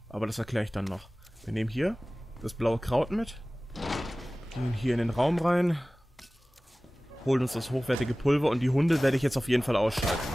Aber das erkläre ich dann noch. Wir nehmen hier das blaue Kraut mit. Gehen hier in den Raum rein. Holen uns das hochwertige Pulver und die Hunde werde ich jetzt auf jeden Fall ausschalten.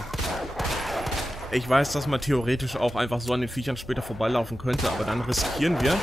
Ich weiß, dass man theoretisch auch einfach so an den Viechern später vorbeilaufen könnte, aber dann riskieren wir,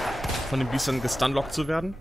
von den Biestern gestunlockt zu werden.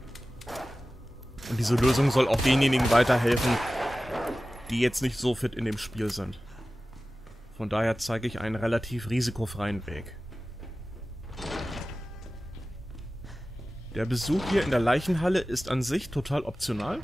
Und diese Lösung soll auch denjenigen weiterhelfen, die jetzt nicht so fit in dem Spiel sind. Von daher zeige ich einen relativ risikofreien Weg. Der Besuch hier in der Leichenhalle ist an sich total optional.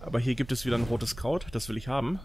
Aber hier gibt es wieder ein rotes Kraut, das will ich haben.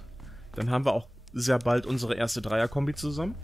Dann haben wir auch sehr bald unsere erste Dreierkombi zusammen.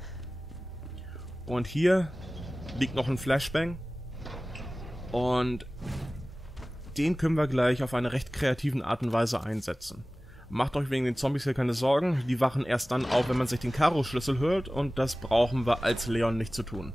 Und hier liegt noch ein Flashbang. Und den können wir gleich auf eine recht kreativen Art und Weise einsetzen. Macht euch wegen den Zombies hier keine Sorgen, die wachen erst dann auf, wenn man sich den Karo-Schlüssel hört und das brauchen wir als Leon nicht zu tun.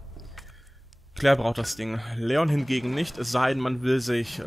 Claire braucht das Ding, Leon hingegen nicht, es sei denn, man will sich äh,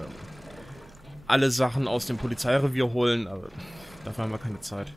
alle Sachen aus dem Polizeirevier holen, aber dafür haben wir keine Zeit.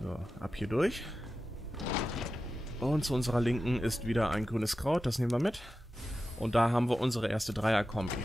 So, ab hier durch. Und zu unserer Linken ist wieder ein grünes Kraut, das nehmen wir mit. Und da haben wir unsere erste Dreier-Kombi.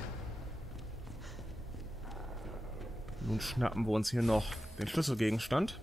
Nun schnappen wir uns hier noch den Schlüsselgegenstand.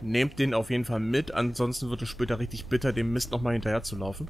Nehmt den auf jeden Fall mit, ansonsten wird es später richtig bitter, dem Mist nochmal hinterher zu laufen.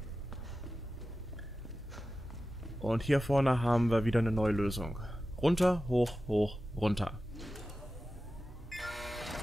Und hier vorne haben wir wieder eine neue Lösung. Runter, hoch, hoch, runter.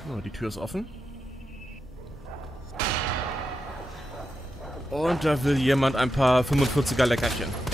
So, die Tür ist offen. Und da will jemand ein paar 45er Leckerchen.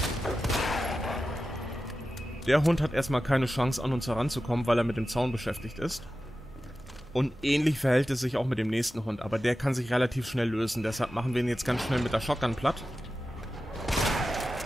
Der Hund hat erstmal keine Chance an uns heranzukommen, weil er mit dem Zaun beschäftigt ist. Und ähnlich verhält es sich auch mit dem nächsten Hund, aber der kann sich relativ schnell lösen. Deshalb machen wir ihn jetzt ganz schnell mit der Shotgun platt.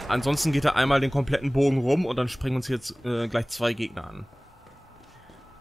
Ansonsten geht er einmal den kompletten Bogen rum und dann springen uns jetzt äh, gleich zwei Gegner an.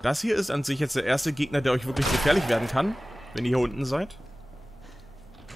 Das hier ist an sich jetzt der erste Gegner, der euch wirklich gefährlich werden kann, wenn ihr hier unten seid.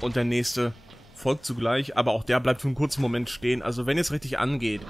Und der nächste folgt zugleich, aber auch der bleibt für einen kurzen Moment stehen. Also wenn es richtig angeht,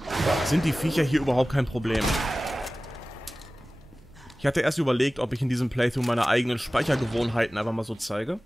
sind die Viecher hier überhaupt kein Problem. Ich hatte erst überlegt, ob ich in diesem Playthrough meine eigenen Speichergewohnheiten einfach mal so zeige.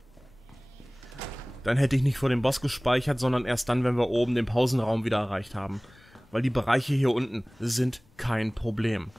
Dann hätte ich nicht vor dem Boss gespeichert, sondern erst dann, wenn wir oben den Pausenraum wieder erreicht haben. Weil die Bereiche hier unten sind kein Problem.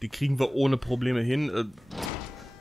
Die kriegen wir ohne Probleme hin.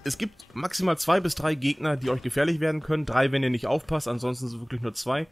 Es gibt maximal zwei bis drei Gegner, die euch gefährlich werden können. Drei, wenn ihr nicht aufpasst, ansonsten sind es wirklich nur zwei.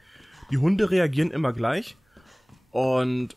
Die Hunde reagieren immer gleich. Und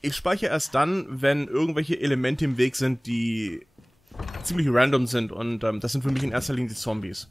ich speichere erst dann, wenn irgendwelche Elemente im Weg sind, die ziemlich random sind. Und ähm, das sind für mich in erster Linie die Zombies.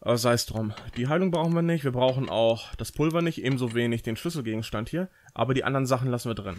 Aber sei es drum. Die Heilung brauchen wir nicht. Wir brauchen auch das Pulver nicht. Ebenso wenig den Schlüsselgegenstand hier. Aber die anderen Sachen lassen wir drin.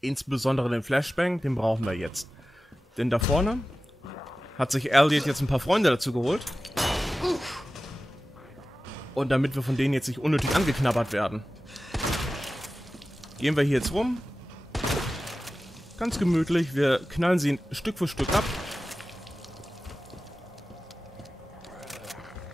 Insbesondere den Flashbang, den brauchen wir jetzt. Denn da vorne hat sich Elliot jetzt ein paar Freunde dazu geholt. Und damit wir von denen jetzt nicht unnötig angeknabbert werden, gehen wir hier jetzt rum. Ganz gemütlich. Wir knallen sie Stück für Stück ab.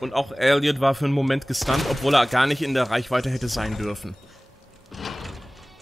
Und auch Elliot war für einen Moment gestunt, obwohl er gar nicht in der Reichweite hätte sein dürfen.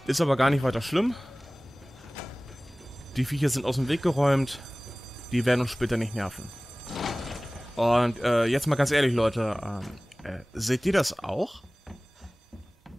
Ist aber gar nicht weiter schlimm. Die Viecher sind aus dem Weg geräumt. Die werden uns später nicht nerven. Und äh, jetzt mal ganz ehrlich, Leute. Ähm, äh, seht ihr das auch?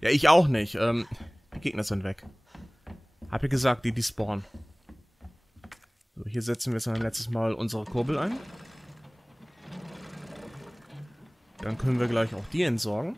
Ja, ich auch nicht. Ähm, die Gegner sind weg. Hab ja gesagt, die, die spawnen. So, hier setzen wir jetzt ein letztes Mal unsere Kurbel ein. Dann können wir gleich auch die entsorgen.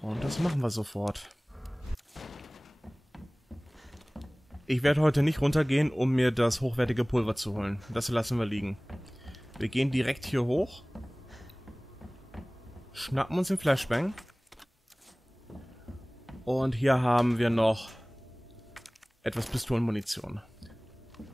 Und das machen wir sofort. Ich werde heute nicht runtergehen, um mir das hochwertige Pulver zu holen. Das lassen wir liegen. Wir gehen direkt hier hoch. Schnappen uns den Flashbang. Und hier haben wir noch etwas Pistolenmunition.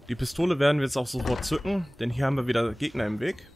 Die Pistole werden wir jetzt auch sofort zücken, denn hier haben wir wieder Gegner im Weg.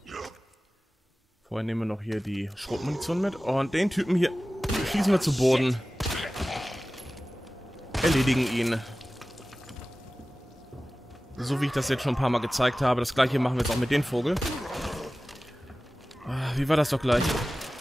Vorher nehmen wir noch hier die Schrotmunition mit. Und den Typen hier schießen wir zu Boden. Erledigen ihn. So wie ich das jetzt schon ein paar Mal gezeigt habe. Das gleiche machen wir jetzt auch mit dem Vogel. Ah, wie war das doch gleich?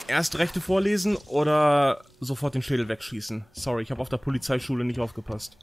Erst Rechte vorlesen oder sofort den Schädel wegschießen? Sorry, ich habe auf der Polizeischule nicht aufgepasst.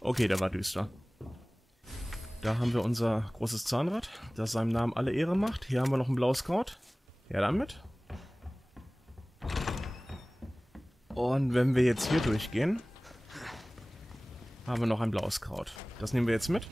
Okay, der war düster. Da haben wir unser großes Zahnrad, das seinem Namen alle Ehre macht. Hier haben wir noch ein blaues Kraut. Ja, damit. Und wenn wir jetzt hier durchgehen, haben wir noch ein blaues Kraut. Das nehmen wir jetzt mit.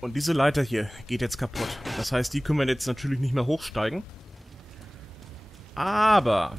Und diese Leiter hier geht jetzt kaputt. Das heißt, die können wir jetzt natürlich nicht mehr hochsteigen. Aber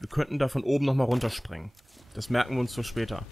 wir könnten da von oben nochmal runterspringen. Das merken wir uns für später.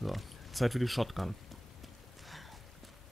So, Zeit für die Shotgun.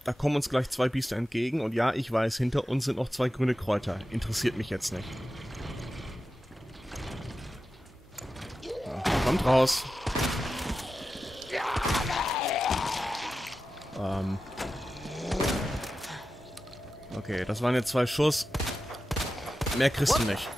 Da kommen uns gleich zwei Biester entgegen und ja, ich weiß, hinter uns sind noch zwei grüne Kräuter. Interessiert mich jetzt nicht. So, kommt raus. Ähm. Okay, das waren jetzt zwei Schuss. Mehr kriegst du nicht.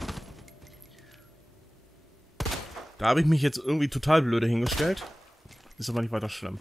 Da habe ich mich jetzt irgendwie total blöde hingestellt. Ist aber nicht weiter schlimm.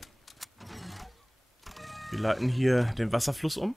Wir leiten hier den Wasserfluss um.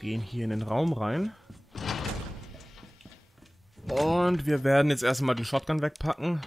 Gehen hier in den Raum rein. Und wir werden jetzt erstmal den Shotgun wegpacken.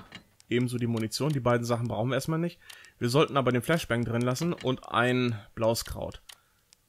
Ebenso die Munition. Die beiden Sachen brauchen wir erstmal nicht. Wir sollten aber den Flashbang drin lassen und ein blaues Kraut.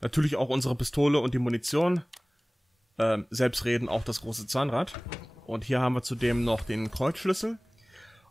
Natürlich auch unsere Pistole und die Munition. Ähm, selbstredend auch das große Zahnrad. Und hier haben wir zudem noch den Kreuzschlüssel.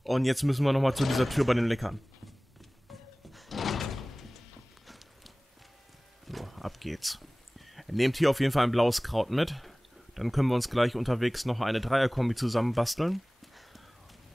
Und jetzt müssen wir nochmal zu dieser Tür bei den Leckern. So, ab geht's. Nehmt hier auf jeden Fall ein blaues Kraut mit. Dann können wir uns gleich unterwegs noch eine Dreierkombi zusammenbasteln.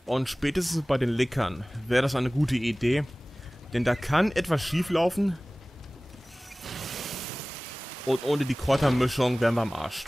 Und spätestens bei den Lickern wäre das eine gute Idee. Denn da kann etwas schief laufen. Und ohne die Kräutermischung wären wir am Arsch.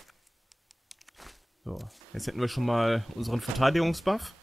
So, jetzt hätten wir schon mal unseren Verteidigungsbuff.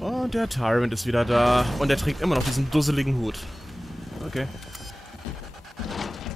Und der Tyrant ist wieder da. Und er trägt immer noch diesen dusseligen Hut. Okay.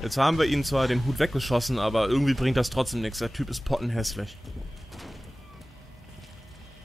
Jetzt haben wir ihn zwar den Hut weggeschossen, aber irgendwie bringt das trotzdem nichts. Der Typ ist pottenhässlich.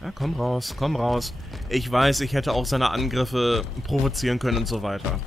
Ja, komm raus, komm raus. Ich weiß, ich hätte auch seine Angriffe provozieren können und so weiter.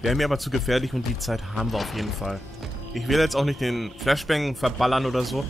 Wäre mir aber zu gefährlich und die Zeit haben wir auf jeden Fall. Ich will jetzt auch nicht den Flashbang verballern oder so.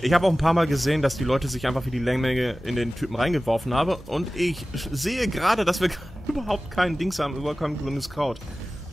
Ich habe auch ein paar Mal gesehen, dass die Leute sich einfach wie die Länge in den Typen reingeworfen haben. Und ich sehe gerade, dass wir überhaupt keinen Dings haben, überhaupt kein grünes Kraut.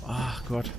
Ach Gott.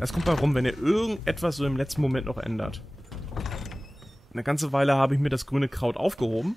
Das kommt mal rum, wenn ihr irgendetwas so im letzten Moment noch ändert. Eine ganze Weile habe ich mir das grüne Kraut aufgehoben.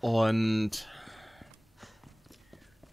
Und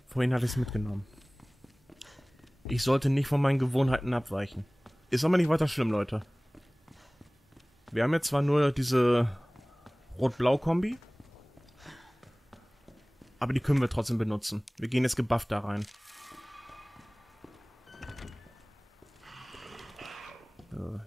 vorhin hatte ich es mitgenommen. Ich sollte nicht von meinen Gewohnheiten abweichen. Ist aber nicht weiter schlimm, Leute. Wir haben jetzt zwar nur diese Rot-Blau-Kombi. Aber die können wir trotzdem benutzen. Wir gehen jetzt gebufft da rein.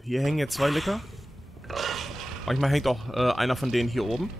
hier hängen jetzt zwei Licker. Manchmal hängt auch äh, einer von denen hier oben.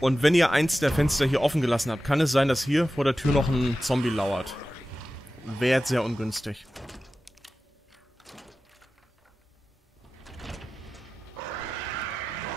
Und wenn ihr eins der Fenster hier offen gelassen habt, kann es sein, dass hier vor der Tür noch ein Zombie lauert. Wäre sehr ungünstig.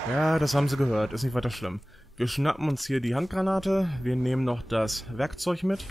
Ja, das haben sie gehört. Ist nicht weiter schlimm. Wir schnappen uns hier die Handgranate. Wir nehmen noch das Werkzeug mit.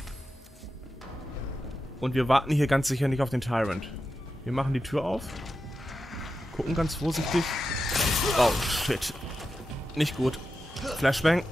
Und wir warten hier ganz sicher nicht auf den Tyrant. Wir machen die Tür auf. Gucken ganz vorsichtig. Oh, shit. Nicht gut. Flashbang.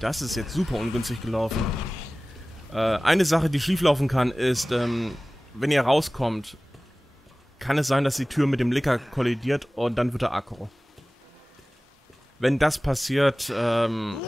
Das ist jetzt super ungünstig gelaufen. Äh, eine Sache, die schieflaufen kann, ist, ähm, wenn ihr rauskommt kann es sein, dass die Tür mit dem Licker kollidiert und dann wird er aggro. Wenn das passiert, ähm,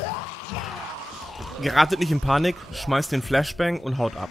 geratet nicht in Panik, schmeißt den Flashbang und haut ab.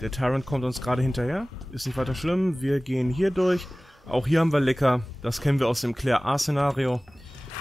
Der Tyrant kommt uns gerade hinterher. Ist nicht weiter schlimm. Wir gehen hier durch. Auch hier haben wir Licker. Das kennen wir aus dem Claire A-Szenario.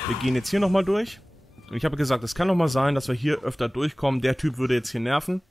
Wir gehen jetzt hier nochmal durch. Ich habe gesagt, es kann nochmal sein, dass wir hier öfter durchkommen. Der Typ würde jetzt hier nerven.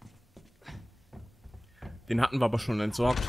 Den hatten wir aber schon entsorgt.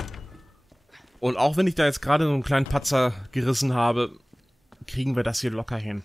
Und auch wenn ich da jetzt gerade so einen kleinen Patzer gerissen habe, kriegen wir das hier locker hin.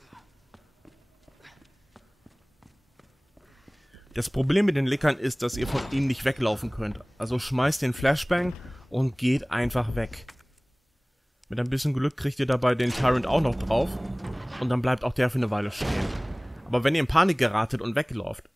Das Problem mit den Lickern ist, dass ihr von ihnen nicht weglaufen könnt. Also schmeißt den Flashbang und geht einfach weg. Mit ein bisschen Glück kriegt ihr dabei den Tyrant auch noch drauf. Und dann bleibt auch der für eine Weile stehen. Aber wenn ihr in Panik geratet und weglauft,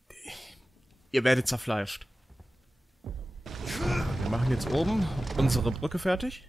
ihr werdet zerfleischt. Wir machen jetzt oben unsere Brücke fertig.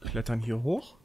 Klettern hier hoch.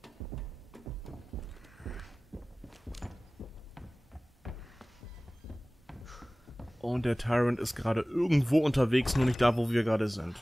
Und der Tyrant ist gerade irgendwo unterwegs, nur nicht da, wo wir gerade sind.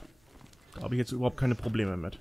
Da habe ich jetzt überhaupt keine Probleme mit.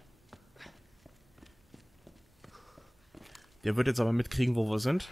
Der wird jetzt aber mitkriegen, wo wir sind.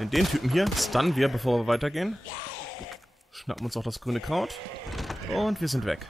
Denn den Typen hier stunnen wir, bevor wir weitergehen. Schnappen uns auch das grüne Kraut. Und wir sind weg.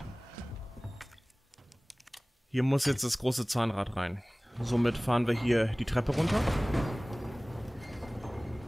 Hier muss jetzt das große Zahnrad rein. Somit fahren wir hier die Treppe runter.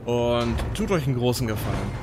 Und tut euch einen großen Gefallen.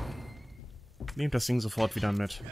Nehmt das Ding sofort wieder mit.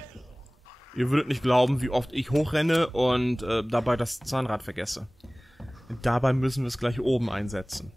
Ihr würdet nicht glauben, wie oft ich hochrenne und äh, dabei das Zahnrad vergesse. Dabei müssen wir es gleich oben einsetzen.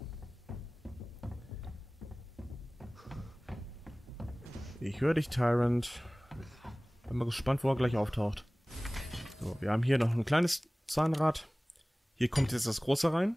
Ich höre dich, Tyrant. Bin mal gespannt, wo er gleich auftaucht. So, wir haben hier noch ein kleines Zahnrad. Hier kommt jetzt das große rein.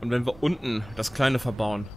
Und wenn wir unten das kleine verbauen,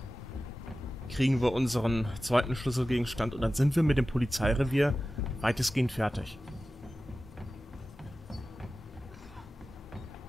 kriegen wir unseren zweiten Schlüsselgegenstand und dann sind wir mit dem Polizeirevier weitestgehend fertig.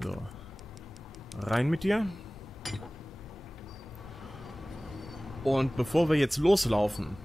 So. Rein mit dir. Und bevor wir jetzt loslaufen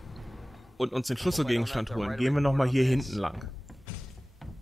und uns den Schlüsselgegenstand holen, gehen wir nochmal hier hinten lang.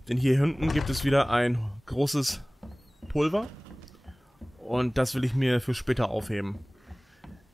Denn hier hinten gibt es wieder ein großes Pulver. Und das will ich mir für später aufheben.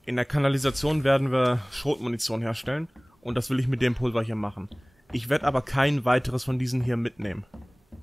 In der Kanalisation werden wir Schrotmunition herstellen. Und das will ich mit dem Pulver hier machen. Ich werde aber kein weiteres von diesen hier mitnehmen.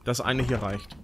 Das eine hier reicht.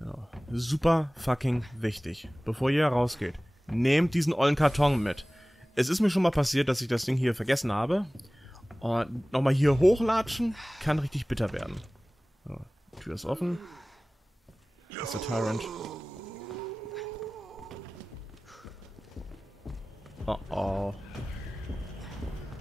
Ja, super fucking wichtig. Bevor ihr rausgeht. Nehmt diesen ollen Karton mit. Es ist mir schon mal passiert, dass ich das Ding hier vergessen habe. Und nochmal hier hochlatschen, kann richtig bitter werden. So, Tür ist offen. Das ist der Tyrant. Oh oh.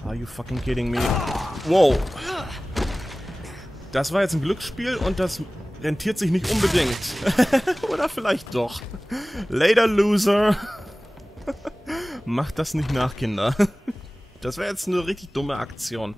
Are you fucking kidding me? Wow. Das war jetzt ein Glücksspiel und das rentiert sich nicht unbedingt. Oder vielleicht doch. Later, Loser. Macht das nicht nach, Kinder. Das wäre jetzt eine richtig dumme Aktion.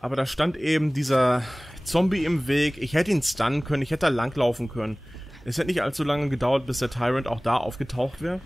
Aber da stand eben dieser Zombie im Weg. Ich hätte ihn stunnen können, ich hätte da langlaufen können. Es hätte nicht allzu lange gedauert, bis der Tyrant auch da aufgetaucht wäre.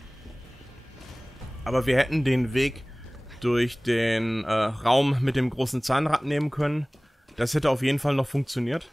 Aber wir hätten den Weg durch den äh, Raum mit dem großen Zahnrad nehmen können. Das hätte auf jeden Fall noch funktioniert.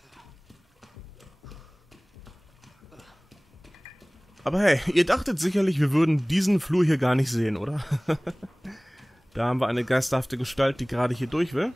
Aber hey, ihr dachtet sicherlich, wir würden diesen Flur hier gar nicht sehen, oder? da haben wir eine geisterhafte Gestalt, die gerade hier durch will.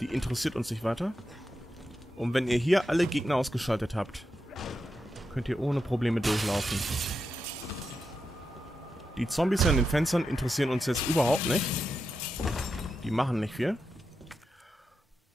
Die interessiert uns nicht weiter. Und wenn ihr hier alle Gegner ausgeschaltet habt, könnt ihr ohne Probleme durchlaufen. Die Zombies an den Fenstern interessieren uns jetzt überhaupt nicht. Die machen nicht viel.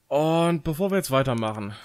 Und bevor wir jetzt weitermachen,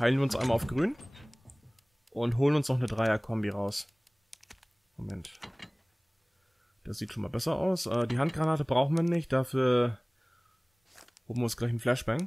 heilen wir uns einmal auf grün. Und holen uns noch eine Dreier-Kombi raus. Moment. Das sieht schon mal besser aus. Äh, die Handgranate brauchen wir nicht. Dafür holen wir uns gleich einen Flashbang.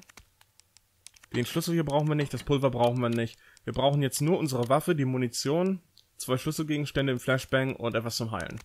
Den Schlüssel hier brauchen wir nicht. Das Pulver brauchen wir nicht. Wir brauchen jetzt nur unsere Waffe, die Munition, zwei Schlüsselgegenstände im Flashbang und etwas zum Heilen.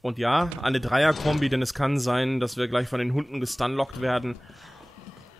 Und ja, eine Dreier-Kombi, denn es kann sein, dass wir gleich von den Hunden gestunlockt werden.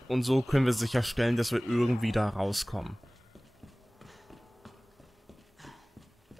Und so können wir sicherstellen, dass wir irgendwie da rauskommen.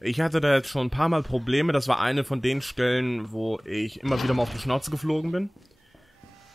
Ich hatte da jetzt schon ein paar Mal Probleme. Das war eine von den Stellen, wo ich immer wieder mal auf die Schnauze geflogen bin.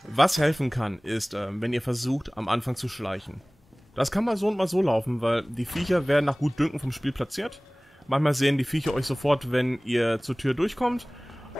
Was helfen kann, ist, äh, wenn ihr versucht, am Anfang zu schleichen. Das kann mal so und mal so laufen, weil die Viecher werden nach gut Dünken vom Spiel platziert. Manchmal sehen die Viecher euch sofort, wenn ihr zur Tür durchkommt.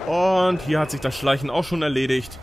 Und hier hat sich das Schleichen auch schon erledigt.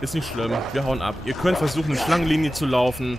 Ist nicht schlimm, wir hauen ab. Ihr könnt versuchen, eine Schlangenlinie zu laufen.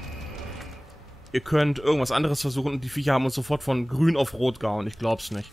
Ihr könnt irgendwas anderes versuchen und die Viecher haben uns sofort von grün auf rot gehauen. Ich glaub's nicht.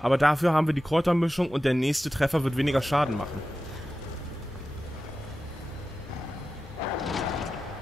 Aber dafür haben wir die Kräutermischung und der nächste Treffer wird weniger Schaden machen.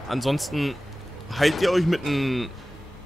Ansonsten heilt ihr euch mit einem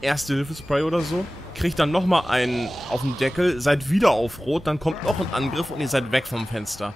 Erste-Hilfe-Spray oder so, kriegt dann nochmal einen auf den Deckel, seid wieder auf Rot, dann kommt noch ein Angriff und ihr seid weg vom Fenster.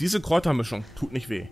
Diese Kräutermischung tut nicht weh.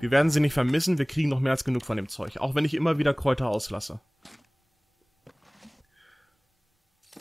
Wir werden sie nicht vermissen, wir kriegen noch mehr als genug von dem Zeug. Auch wenn ich immer wieder Kräuter auslasse.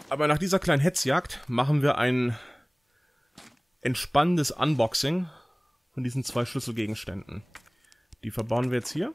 Aber nach dieser kleinen Hetzjagd machen wir ein entspannendes Unboxing von diesen zwei Schlüsselgegenständen. Die verbauen wir jetzt hier.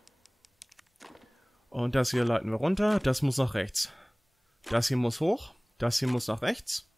Und das hier leiten wir runter. Das muss nach rechts. Das hier muss hoch. Das hier muss nach rechts.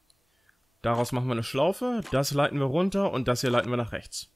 Daraus machen wir eine Schlaufe, das leiten wir runter und das hier leiten wir nach rechts.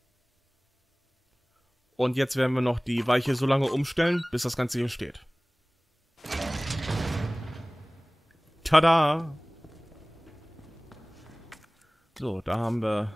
Und jetzt werden wir noch die Weiche so lange umstellen, bis das Ganze hier steht. Tada! So, da haben wir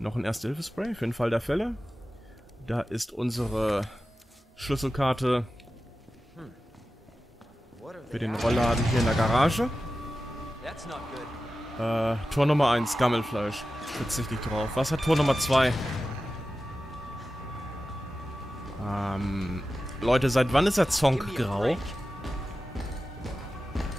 noch ein Erste-Hilfe-Spray für den Fall der Fälle. Da ist unsere Schlüsselkarte für den Rollladen hier in der Garage. Äh, Tor Nummer 1, Gammelfleisch. Verzichte ich drauf. Was hat Tor Nummer 2? Ähm, Leute, seit wann ist der Zonk grau?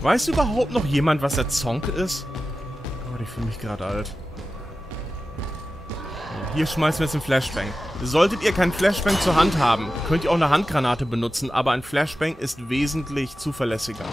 Weiß überhaupt noch jemand, was der Zonk ist? Oh, ich fühle mich gerade alt. Hier schmeißen wir jetzt einen Flashbang. Solltet ihr keinen Flashbang zur Hand haben, könnt ihr auch eine Handgranate benutzen, aber ein Flashbang ist wesentlich zuverlässiger.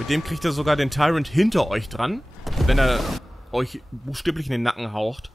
Mit dem kriegt ihr sogar den Tyrant hinter euch dran, wenn er euch buchstäblich in den Nacken haucht.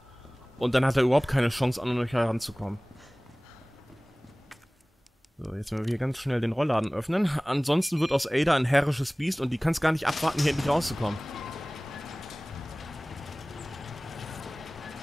Und dann hat er überhaupt keine Chance, an euch heranzukommen. So, jetzt werden wir hier ganz schnell den Rollladen öffnen. Ansonsten wird aus Ada ein herrisches Biest und die kann es gar nicht abwarten, hier endlich rauszukommen.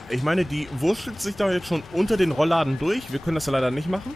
Ich meine, die wurschtelt sich da jetzt schon unter den Rollladen durch. Wir können das ja leider nicht machen.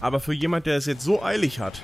Aber für jemand, der es jetzt so eilig hat,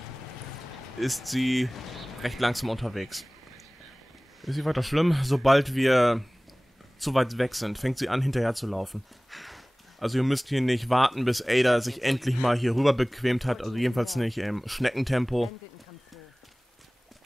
ist sie recht langsam unterwegs. Ist nicht weiter schlimm. Sobald wir zu weit weg sind, fängt sie an, hinterher zu laufen. Also ihr müsst hier nicht warten, bis Ada sich endlich mal hier rüber bequemt hat. Also jedenfalls nicht im Schneckentempo.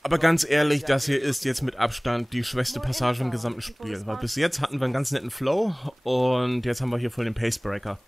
Aber ganz ehrlich, das hier ist jetzt mit Abstand die schwächste Passage im gesamten Spiel. Weil bis jetzt hatten wir einen ganz netten Flow und jetzt haben wir hier voll den Pacebreaker.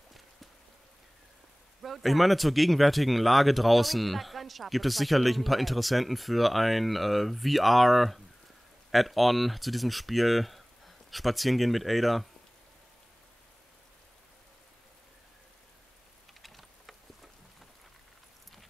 Ich meine, zur gegenwärtigen Lage draußen gibt es sicherlich ein paar Interessenten für ein äh, VR-Add-on zu diesem Spiel. Spazieren gehen mit Ada.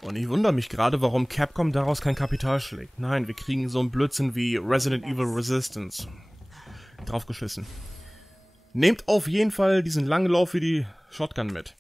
Und ich wundere mich gerade, warum Capcom daraus kein Kapital schlägt. Nein, wir kriegen so einen Blödsinn wie Resident Evil Resistance. Draufgeschissen. Nehmt auf jeden Fall diesen langen Lauf wie die Shotgun mit.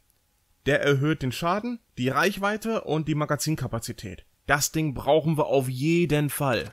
Der erhöht den Schaden, die Reichweite und die Magazinkapazität. Das Ding brauchen wir auf jeden Fall.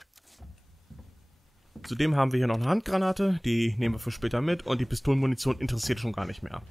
Zudem haben wir hier noch eine Handgranate, die nehmen wir für später mit und die Pistolenmunition interessiert schon gar nicht mehr.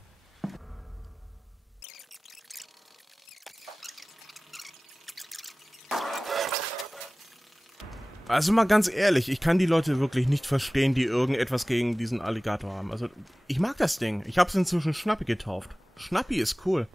Also mal ganz ehrlich, ich kann die Leute wirklich nicht verstehen, die irgendetwas gegen diesen Alligator haben. Also, ich mag das Ding. Ich habe es inzwischen Schnappi getauft. Schnappi ist cool.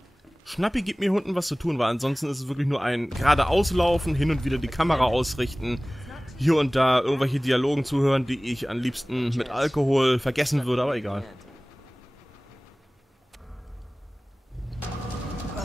Schnappi gibt mir Hunden was zu tun, weil ansonsten ist es wirklich nur ein geradeauslaufen, hin und wieder die Kamera ausrichten, hier und da irgendwelche Dialogen zuhören, die ich am liebsten mit Alkohol vergessen würde, aber egal.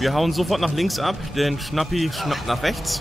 Wir hauen sofort nach links ab, denn Schnappi schnappt nach rechts.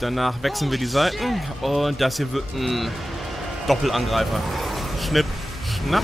Danach wechseln wir die Seiten und das hier wird ein Doppelangreifer. Schnipp, schnapp.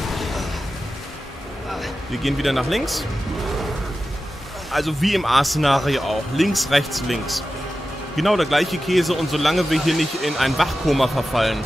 Wir gehen wieder nach links. Also wie im A-Szenario auch. Links, rechts, links. Genau der gleiche Käse und solange wir hier nicht in ein Wachkoma verfallen,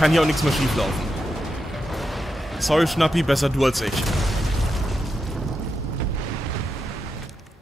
kann hier auch nichts mehr schieflaufen. Sorry Schnappi, besser du als ich.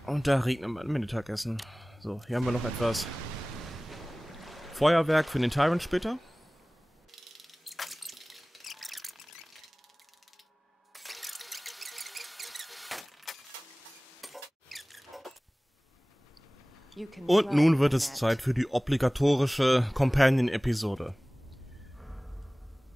Und da regnet mein Mittagessen. So, hier haben wir noch etwas Feuerwerk für den Tyrant später. Und nun wird es Zeit für die obligatorische Companion-Episode.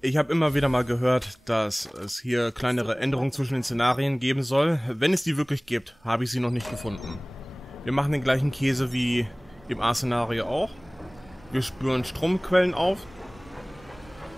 Ich habe immer wieder mal gehört, dass es hier kleinere Änderungen zwischen den Szenarien geben soll. Wenn es die wirklich gibt, habe ich sie noch nicht gefunden. Wir machen den gleichen Käse wie im A-Szenario auch. Wir spüren Stromquellen auf,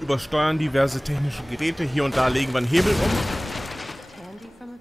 übersteuern diverse technische Geräte, hier und da legen wir einen Hebel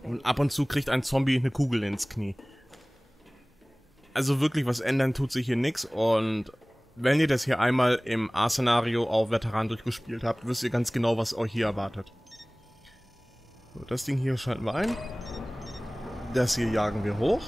um. Und ab und zu kriegt ein Zombie eine Kugel ins Knie. Also wirklich, was ändern tut sich hier nichts und wenn ihr das hier einmal im A-Szenario auf Veteran durchgespielt habt, wisst ihr ganz genau, was euch hier erwartet. So, das Ding hier schalten wir ein. Das hier jagen wir hoch.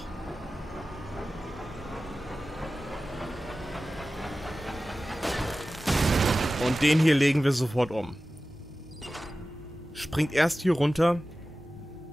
Und den hier legen wir sofort um. Springt erst hier runter,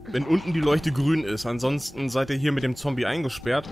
wenn unten die Leuchte grün ist. Ansonsten seid ihr hier mit dem Zombie eingesperrt.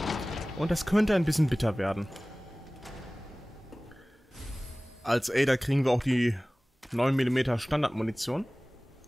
Und das könnte ein bisschen bitter werden. Als Ada kriegen wir auch die 9mm Standardmunition.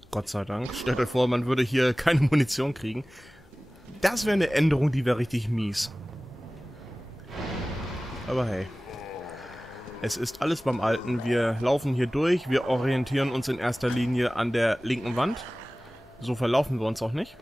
Gott sei Dank. Stellt euch vor, man würde hier keine Munition kriegen. Das wäre eine Änderung, die wäre richtig mies. Aber hey. Es ist alles beim Alten. Wir laufen hier durch. Wir orientieren uns in erster Linie an der linken Wand. So verlaufen wir uns auch nicht.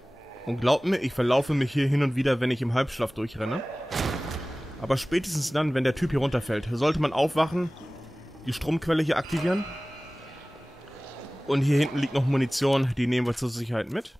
Und glaubt mir, ich verlaufe mich hier hin und wieder, wenn ich im Halbschlaf durchrenne. Aber spätestens dann, wenn der Typ hier runterfällt, sollte man aufwachen, die Stromquelle hier aktivieren. Und hier hinten liegt noch Munition, die nehmen wir zur Sicherheit mit.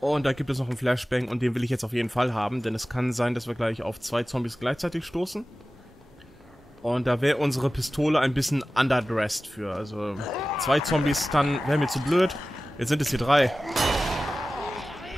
Und da gibt es noch einen Flashbang und den will ich jetzt auf jeden Fall haben, denn es kann sein, dass wir gleich auf zwei Zombies gleichzeitig stoßen. Und da wäre unsere Pistole ein bisschen underdressed für. Also zwei Zombies dann wäre mir zu blöd. Jetzt sind es hier drei.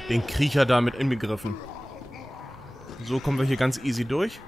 Den Kriecher damit inbegriffen. So kommen wir hier ganz easy durch.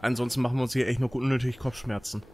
Ansonsten machen wir uns hier echt nur unnötig Kopfschmerzen.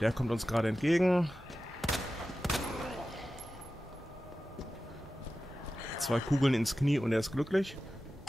Der kommt uns gerade entgegen. Zwei Kugeln ins Knie und er ist glücklich.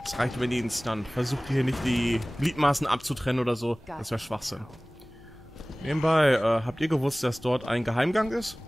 Es reicht, wenn ihr ihn stunt. Versucht hier nicht die Gliedmaßen abzutrennen oder so. Das wäre Schwachsinn. Nebenbei, äh, habt ihr gewusst, dass dort ein Geheimgang ist?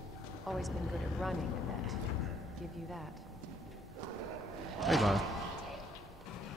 Egal.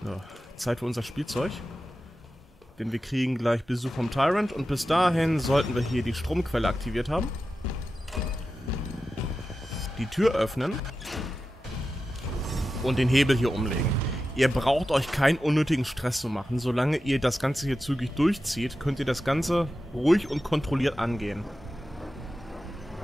So, Zeit für unser Spielzeug. Denn wir kriegen gleich Besuch vom Tyrant und bis dahin sollten wir hier die Stromquelle aktiviert haben. Die Tür öffnen. Und den Hebel hier umlegen. Ihr braucht euch keinen unnötigen Stress zu machen. Solange ihr das Ganze hier zügig durchzieht, könnt ihr das Ganze ruhig und kontrolliert angehen.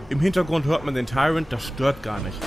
Im Hintergrund hört man den Tyrant, das stört gar nicht.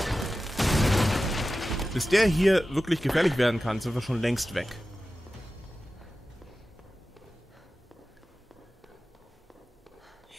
Bis der hier wirklich gefährlich werden kann, sind wir schon längst weg.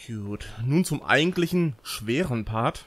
Gut, nun zum eigentlichen schweren Part.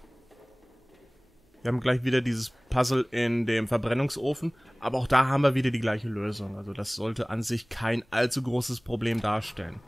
Wir haben gleich wieder dieses Puzzle in dem Verbrennungsofen, aber auch da haben wir wieder die gleiche Lösung. Also das sollte an sich kein allzu großes Problem darstellen.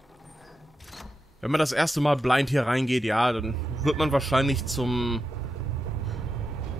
Wenn man das erste Mal blind hier reingeht, ja, dann wird man wahrscheinlich zum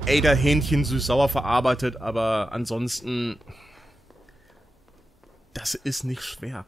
Ada-Hähnchen süß-sauer verarbeitet, aber ansonsten... Das ist nicht schwer.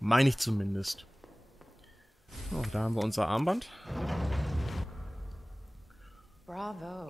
Meine ich zumindest. Oh, da haben wir unser Armband.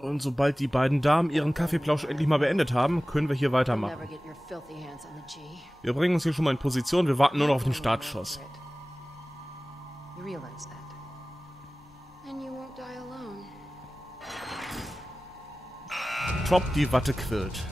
Und sobald die beiden Damen ihren Kaffeeplausch endlich mal beendet haben, können wir hier weitermachen. Wir bringen uns hier schon mal in Position, wir warten nur noch auf den Startschuss. Top, die Watte quillt.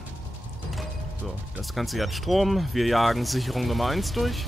So, das Ganze hier hat Strom. Wir jagen Sicherung Nummer 1 durch.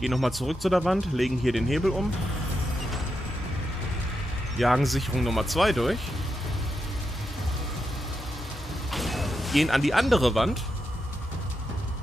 Gehen nochmal zurück zu der Wand, legen hier den Hebel um. Jagen Sicherung Nummer 2 durch. Gehen an die andere Wand.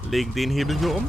Legen den Hebel hier um.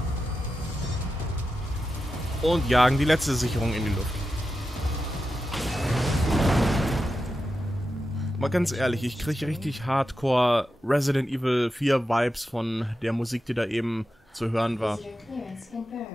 Und jagen die letzte Sicherung in die Luft. Mal ganz ehrlich, ich kriege richtig Hardcore Resident Evil 4 Vibes von der Musik, die da eben zu hören war.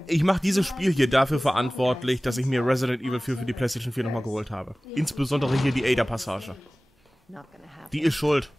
Ich mache dieses Spiel hier dafür verantwortlich, dass ich mir Resident Evil 4 für die PlayStation 4 nochmal geholt habe. Insbesondere hier die Ada-Passage. Die ist schuld.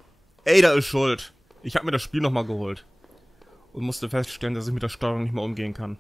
Ada ist schuld. Ich habe mir das Spiel nochmal geholt. Und musste feststellen, dass ich mit der Steuerung nicht mehr umgehen kann.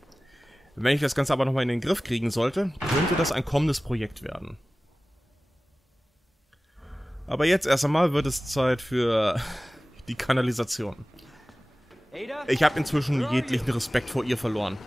Wenn ich das Ganze aber nochmal in den Griff kriegen sollte, könnte das ein kommendes Projekt werden. Aber jetzt erst einmal wird es Zeit für die Kanalisation. Ich habe inzwischen jeglichen Respekt vor ihr verloren.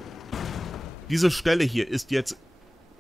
Diese Stelle hier ist jetzt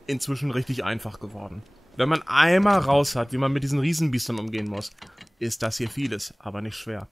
inzwischen richtig einfach geworden. Wenn man einmal raus hat, wie man mit diesen Riesenbiestern umgehen muss, ist das hier vieles, aber nicht schwer.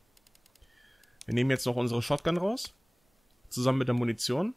Wir nehmen jetzt noch unsere Shotgun raus, zusammen mit der Munition.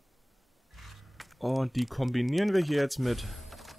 Und die kombinieren wir hier jetzt mit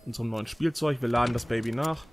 unserem neuen Spielzeug. Wir laden das Baby nach.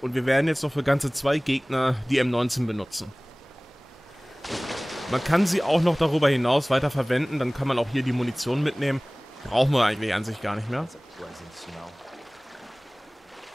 Und wir werden jetzt noch für ganze zwei Gegner die M19 benutzen. Man kann sie auch noch darüber hinaus weiter verwenden, dann kann man auch hier die Munition mitnehmen. Brauchen wir eigentlich an sich gar nicht mehr.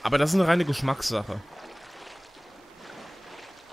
Aber das ist eine reine Geschmackssache.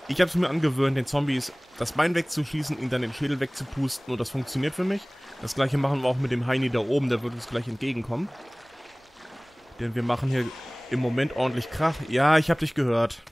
Ich habe es mir angewöhnt, den Zombies das Bein wegzuschießen, ihnen dann den Schädel wegzupusten und das funktioniert für mich. Das gleiche machen wir auch mit dem Heini da oben, der wird uns gleich entgegenkommen. Denn wir machen hier im Moment ordentlich Krach. Ja, ich habe dich gehört.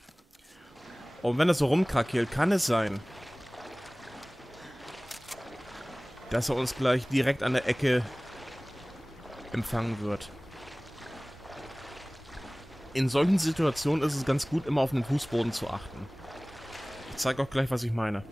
Und wenn das so rumkrakeelt, kann es sein, dass er uns gleich direkt an der Ecke empfangen wird. In solchen Situationen ist es ganz gut, immer auf den Fußboden zu achten zeige auch gleich, was ich meine.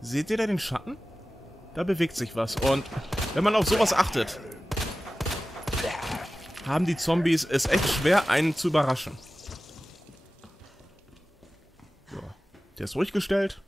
Seht ihr da den Schatten? Da bewegt sich was. Und wenn man auf sowas achtet, haben die Zombies es echt schwer, einen zu überraschen. So. Der ist ruhig gestellt.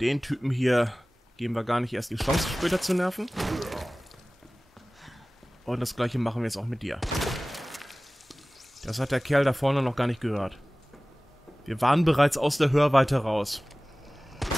Den Typen hier geben wir gar nicht erst die Chance, später zu nerven. Und das gleiche machen wir jetzt auch mit dir. Das hat der Kerl da vorne noch gar nicht gehört. Wir waren bereits aus der Hörweite raus.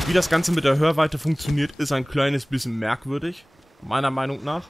Wie das Ganze mit der Hörweite funktioniert, ist ein kleines bisschen merkwürdig. Meiner Meinung nach.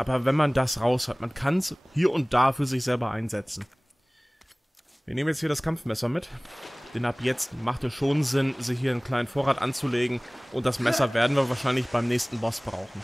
Aber wenn man das raus hat, man kann es hier und da für sich selber einsetzen. Wir nehmen jetzt hier das Kampfmesser mit. Denn ab jetzt macht es schon Sinn, sich hier einen kleinen Vorrat anzulegen. Und das Messer werden wir wahrscheinlich beim nächsten Boss brauchen.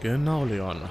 Genau, Leon.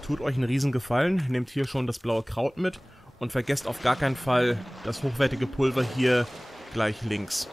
Tut euch einen riesen Gefallen, nehmt hier schon das blaue Kraut mit und vergesst auf gar keinen Fall das hochwertige Pulver hier gleich links.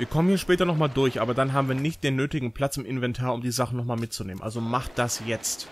Wir kommen hier später nochmal durch, aber dann haben wir nicht den nötigen Platz im Inventar, um die Sachen nochmal mitzunehmen. Also macht das jetzt.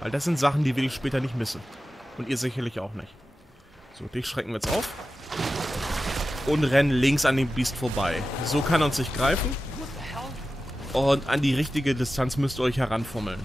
Weil das sind Sachen, die will ich später nicht missen. Und ihr sicherlich auch nicht. So, dich schrecken wir jetzt auf. Und rennen links an dem Biest vorbei. So kann er uns nicht greifen. Und an die richtige Distanz müsst ihr euch heranfummeln.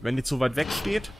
Wenn ihr zu weit weg steht,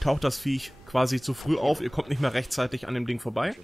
taucht das Viech quasi zu früh auf. Ihr kommt nicht mehr rechtzeitig an dem Ding vorbei.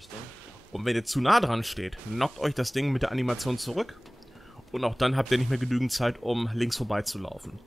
Und wenn ihr zu nah dran steht, knockt euch das Ding mit der Animation zurück. Und auch dann habt ihr nicht mehr genügend Zeit, um links vorbeizulaufen.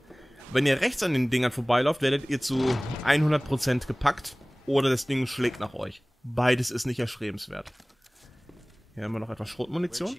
Wenn ihr rechts an den Dingern vorbeilauft, werdet ihr zu 100% gepackt. Oder das Ding schlägt nach euch. Beides ist nicht erstrebenswert. Hier haben wir noch etwas Schrotmunition.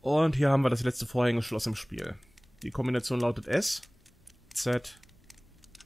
Und hier haben wir das letzte Vorhängeschloss im Spiel. Die Kombination lautet S, Z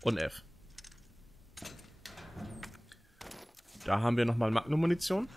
und F. Da haben wir nochmal Magnum-Munition.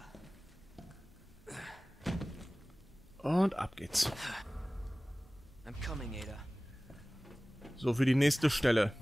Und ab geht's. So, für die nächste Stelle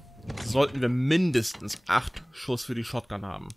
sollten wir mindestens 8 Schuss für die Shotgun haben.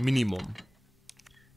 Minimum.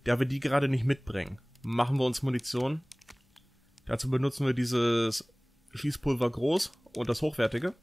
Da wir die gerade nicht mitbringen, machen wir uns Munition Dazu benutzen wir dieses Schießpulver groß und das hochwertige.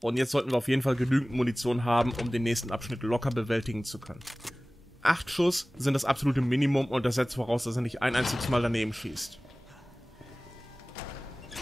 Und jetzt sollten wir auf jeden Fall genügend Munition haben, um den nächsten Abschnitt locker bewältigen zu können. Acht Schuss sind das absolute Minimum und das setzt voraus, dass er nicht ein einziges Mal daneben schießt.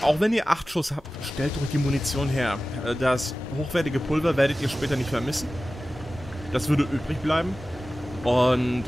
Auch wenn ihr acht Schuss habt, stellt euch die Munition her. Das hochwertige Pulver werdet ihr später nicht vermissen. Das würde übrig bleiben. Und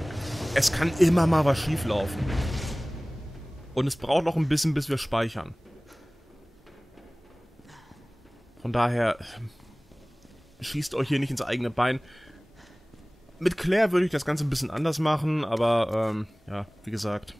es kann immer mal was schief laufen. Und es braucht noch ein bisschen, bis wir speichern. Von daher, schießt euch hier nicht ins eigene Bein. Mit Claire würde ich das Ganze ein bisschen anders machen, aber, ähm, ja, wie gesagt,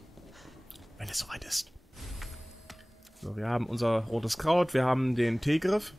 wenn es soweit ist. So, wir haben unser rotes Kraut, wir haben den T-Griff.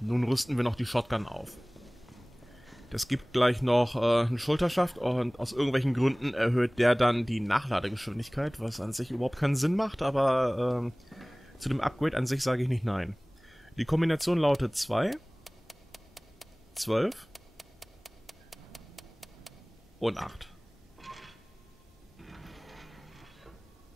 Nun rüsten wir noch die Shotgun auf. Das gibt gleich noch äh, einen Schulterschaft und aus irgendwelchen Gründen erhöht der dann die Nachladegeschwindigkeit, was an sich überhaupt keinen Sinn macht, aber ähm, zu dem Upgrade an sich sage ich nicht nein. Die Kombination lautet 2, 12 und 8.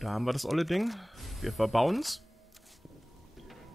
Da haben wir das olle Ding. Wir verbauen es.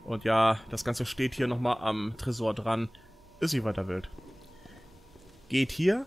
Und ja, das Ganze steht hier nochmal am Tresor dran. Ist nicht weiter wild. Geht hier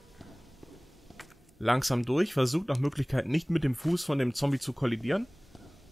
langsam durch, versucht nach Möglichkeit nicht mit dem Fuß von dem Zombie zu kollidieren.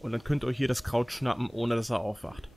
Und dann könnt ihr euch hier das Kraut schnappen, ohne dass er aufwacht.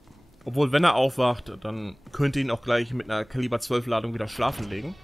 Obwohl, wenn er aufwacht, dann könnt ihr ihn auch gleich mit einer Kaliber 12 Ladung wieder schlafen legen.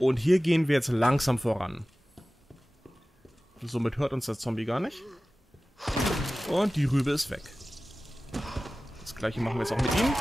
Und hier gehen wir jetzt langsam voran. Somit hört uns der Zombie gar nicht. Und die Rübe ist weg. Das gleiche machen wir jetzt auch mit ihm.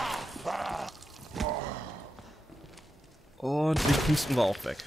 Und die pusten wir auch weg.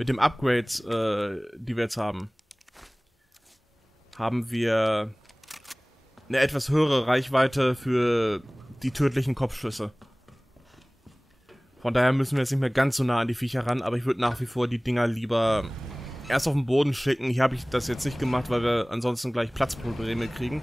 mit dem Upgrades, äh, die wir jetzt haben, haben wir eine etwas höhere Reichweite für die tödlichen Kopfschüsse. Von daher müssen wir jetzt nicht mehr ganz so nah an die Viecher ran, aber ich würde nach wie vor die Dinger lieber erst auf den Boden schicken. Hier habe ich das jetzt nicht gemacht, weil wir ansonsten gleich Platzprobleme kriegen.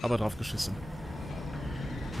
Aber drauf geschissen.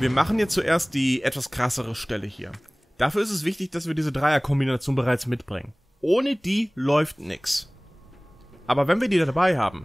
Wir machen jetzt zuerst die etwas krassere Stelle hier. Dafür ist es wichtig, dass wir diese Dreierkombination bereits mitbringen. Ohne die läuft nix. Aber wenn wir die dabei haben,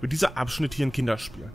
wird dieser Abschnitt hier ein Kinderspiel.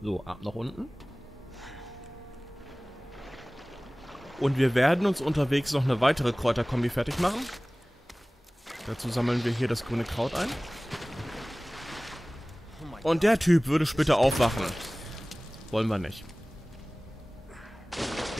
So, ab nach unten. Und wir werden uns unterwegs noch eine weitere Kräuterkombi fertig machen. Dazu sammeln wir hier das grüne Kraut ein. Und der Typ würde später aufwachen. Wollen wir nicht.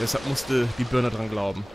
Deshalb musste die Birne dran glauben.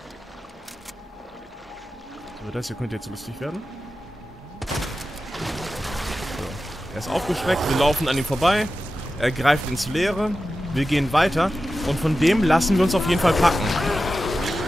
So, das hier könnte jetzt lustig werden. So. Er ist aufgeschreckt, wir laufen an ihm vorbei. Er greift ins Leere. Wir gehen weiter. Und von dem lassen wir uns auf jeden Fall packen.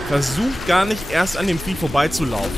Versucht gar nicht erst an dem Vieh vorbeizulaufen.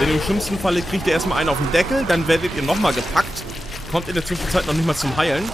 Denn im schlimmsten Falle kriegt ihr erstmal einen auf den Deckel, dann werdet ihr nochmal gepackt. Kommt in der Zwischenzeit noch nicht mal zum Heilen.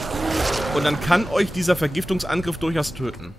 Und dann kann euch dieser Vergiftungsangriff durchaus töten.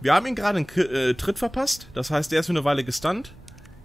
Wir haben ihn gerade einen äh, Tritt verpasst. Das heißt, der ist für eine Weile gestunt.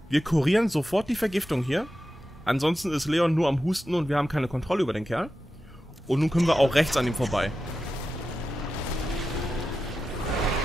Wir kurieren sofort die Vergiftung hier. Ansonsten ist Leon nur am Husten und wir haben keine Kontrolle über den Kerl. Und nun können wir auch rechts an ihm vorbei.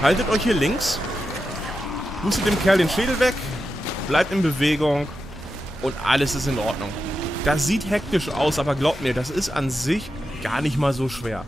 Haltet euch hier links. Hustet dem Kerl den Schädel weg. Bleibt in Bewegung. Und alles ist in Ordnung. Das sieht hektisch aus, aber glaubt mir, das ist an sich gar nicht mal so schwer.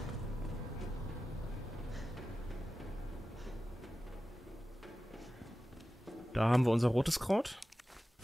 Da haben wir unser rotes Kraut.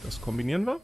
Das kombinieren wir.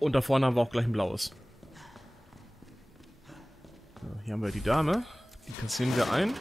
Und da vorne haben wir auch gleich ein blaues. So, hier haben wir die Dame. Die kassieren wir ein.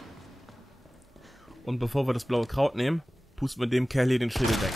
Und bevor wir das blaue Kraut nehmen, pusten wir dem Kerl hier den Schädel weg.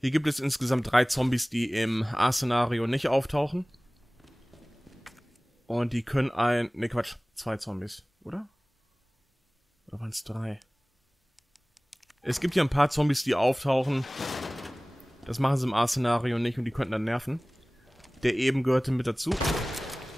Hier gibt es insgesamt drei Zombies, die im A-Szenario nicht auftauchen. Und die können ein... Ne, Quatsch. Zwei Zombies, oder? Oder waren es drei? Es gibt ja ein paar Zombies, die auftauchen. Das machen sie im A-Szenario nicht und die könnten dann nerven. Der eben gehörte mit dazu.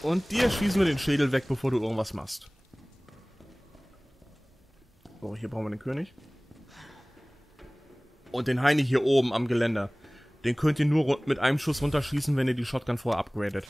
Und dir schießen wir den Schädel weg, bevor du irgendwas machst. So, hier brauchen wir den König. Und den Heini hier oben am Geländer. Den könnt ihr nur mit einem Schuss runterschießen, wenn ihr die Shotgun vorher upgradet.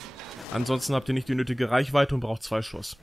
Ansonsten habt ihr nicht die nötige Reichweite und braucht zwei Schuss.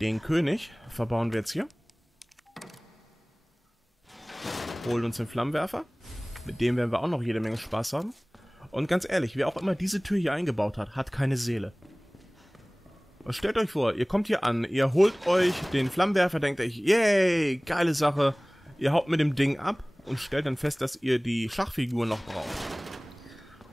Den König verbauen wir jetzt hier. Holen uns den Flammenwerfer. Mit dem werden wir auch noch jede Menge Spaß haben. Und ganz ehrlich, wer auch immer diese Tür hier eingebaut hat, hat keine Seele. Stellt euch vor, ihr kommt hier an, ihr holt euch den Flammenwerfer, denkt euch, yay, geile Sache. Ihr haut mit dem Ding ab und stellt dann fest, dass ihr die Schachfigur noch braucht.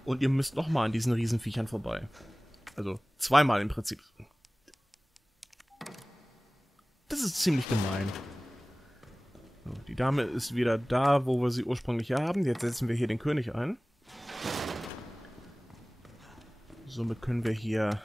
Und ihr müsst nochmal an diesen Riesenviechern vorbei. Also zweimal im Prinzip. Das ist ziemlich gemein. Die Dame ist wieder da, wo wir sie ursprünglich haben. Jetzt setzen wir hier den König ein. Somit können wir hier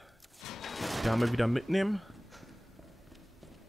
die Dame wieder mitnehmen.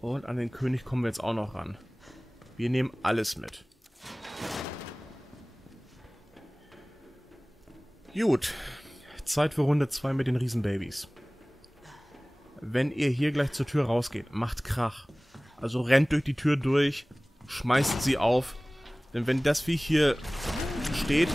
Und an den König kommen wir jetzt auch noch ran. Wir nehmen alles mit. Gut. Zeit für Runde 2 mit den Riesenbabys. Wenn ihr hier gleich zur Tür rausgeht, macht Krach. Also rennt durch die Tür durch, schmeißt sie auf. Denn wenn das Viech hier steht,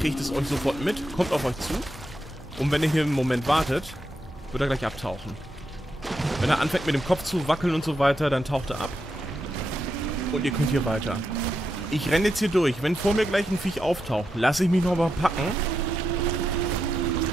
kriegt es euch sofort mit, kommt auf euch zu. Und wenn ihr hier einen Moment wartet, wird er gleich abtauchen. Wenn er anfängt mit dem Kopf zu wackeln und so weiter, dann taucht er ab. Und ihr könnt hier weiter. Ich renne jetzt hier durch. Wenn vor mir gleich ein Viech auftaucht, lasse ich mich nochmal packen.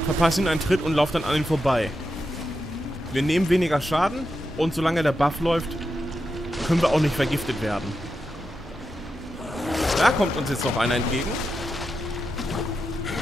Verpasse ihn einen Tritt und laufe dann an ihn vorbei. Wir nehmen weniger Schaden und solange der Buff läuft, können wir auch nicht vergiftet werden. Da kommt uns jetzt noch einer entgegen.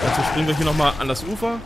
Dazu springen wir hier nochmal an das Ufer.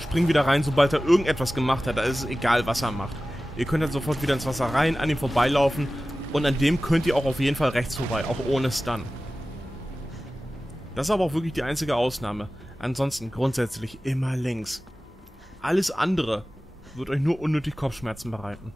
Springen wieder rein, sobald er irgendetwas gemacht hat. Da ist es egal, was er macht. Ihr könnt dann sofort wieder ins Wasser rein, an ihm vorbeilaufen. Und an dem könnt ihr auch auf jeden Fall rechts vorbei, auch ohne Stun. Das ist aber auch wirklich die einzige Ausnahme. Ansonsten grundsätzlich immer links. Alles andere wird euch nur unnötig Kopfschmerzen bereiten.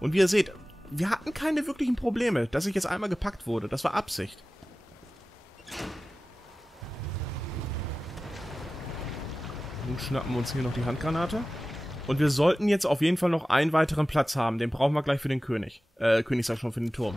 Und wie ihr seht, wir hatten keine wirklichen Probleme, dass ich jetzt einmal gepackt wurde. Das war Absicht. Nun schnappen wir uns hier noch die Handgranate. Und wir sollten jetzt auf jeden Fall noch einen weiteren Platz haben. Den brauchen wir gleich für den König. Äh, König sag schon, für den Turm.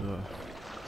So.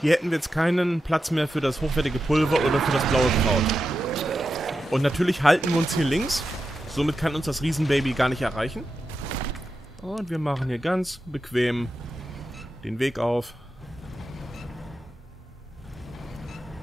Hier hätten wir jetzt keinen Platz mehr für das hochwertige Pulver oder für das blaue Kraut. Und natürlich halten wir uns hier links. Somit kann uns das Riesenbaby gar nicht erreichen. Und wir machen hier ganz bequem den Weg auf.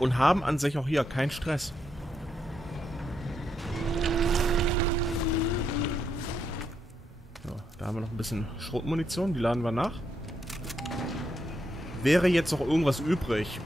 und haben an sich auch hier keinen Stress. So, da haben wir noch ein bisschen Schrotmunition, die laden wir nach. Wäre jetzt noch irgendwas übrig,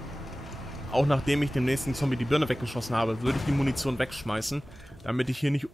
auch nachdem ich dem nächsten Zombie die Birne weggeschossen habe, würde ich die Munition wegschmeißen, damit ich hier nicht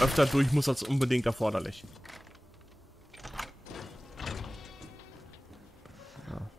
öfter durch muss als unbedingt erforderlich.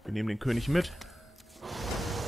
Wir nehmen den König mit.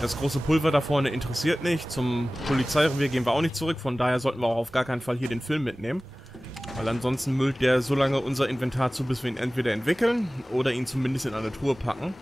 Das große Pulver da vorne interessiert nicht. Zum Polizeirevier gehen wir auch nicht zurück. Von daher sollten wir auch auf gar keinen Fall hier den Film mitnehmen. Weil ansonsten müllt der so lange unser Inventar zu, bis wir ihn entweder entwickeln oder ihn zumindest in eine Truhe packen.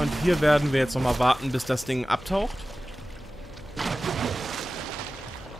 Und hier werden wir jetzt nochmal warten, bis das Ding abtaucht.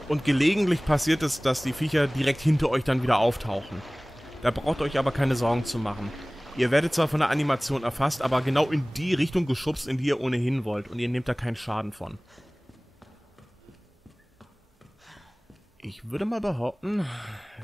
Und gelegentlich passiert es, dass die Viecher direkt hinter euch dann wieder auftauchen. Da braucht ihr euch aber keine Sorgen zu machen. Ihr werdet zwar von der Animation erfasst, aber genau in die Richtung geschubst, in die ihr ohnehin wollt. Und ihr nehmt da keinen Schaden von. Ich würde mal behaupten,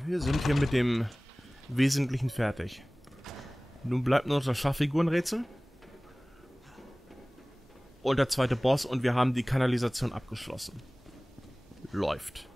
wir sind hier mit dem Wesentlichen fertig. Nun bleibt nur noch das Schachfigurenrätsel. Und der zweite Boss und wir haben die Kanalisation abgeschlossen. Läuft.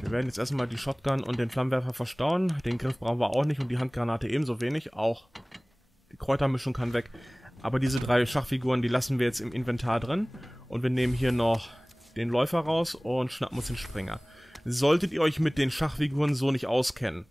Wir werden jetzt erstmal die Shotgun und den Flammenwerfer verstauen. Den Griff brauchen wir auch nicht und die Handgranate ebenso wenig. Auch die Kräutermischung kann weg. Aber diese drei Schachfiguren, die lassen wir jetzt im Inventar drin. Und wir nehmen hier noch den Läufer raus und schnappen uns den Springer. Solltet ihr euch mit den Schachfiguren so nicht auskennen,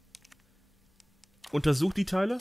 untersucht die Teile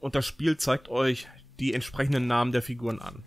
und das Spiel zeigt euch die entsprechenden Namen der Figuren an.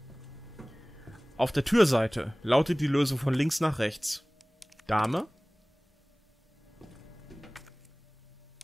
Auf der Türseite lautet die Lösung von links nach rechts. Dame,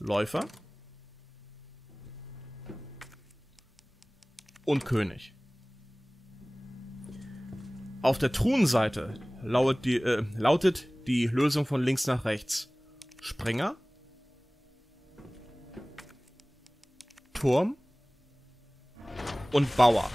Läufer. Und König. Auf der Truhenseite lautet die, äh, lautet die Lösung von links nach rechts. Springer, Turm. Und Bauer.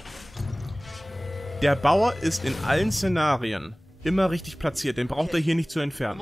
Der Bauer ist in allen Szenarien immer richtig platziert. Den braucht er hier nicht zu entfernen.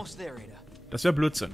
Das wäre Blödsinn.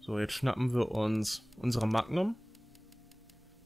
So, jetzt schnappen wir uns unsere Magnum.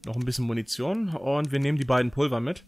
Noch ein bisschen Munition und wir nehmen die beiden Pulver mit.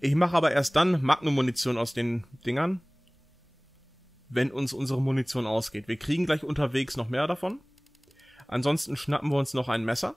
Ich mache aber erst dann Magnum-Munition aus den Dingern, wenn uns unsere Munition ausgeht. Wir kriegen gleich unterwegs noch mehr davon. Ansonsten schnappen wir uns noch ein Messer.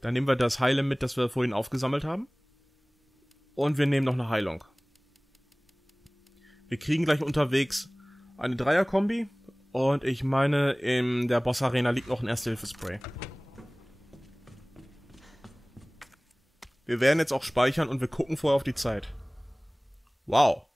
Dann nehmen wir das Heile mit, das wir vorhin aufgesammelt haben. Und wir nehmen noch eine Heilung. Wir kriegen gleich unterwegs eine Dreier-Kombi und ich meine, in der Boss-Arena liegt noch ein Erste-Hilfe-Spray. Wir werden jetzt auch speichern und wir gucken vorher auf die Zeit. Wow.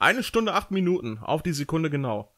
Eine Stunde, acht Minuten. Auf die Sekunde genau.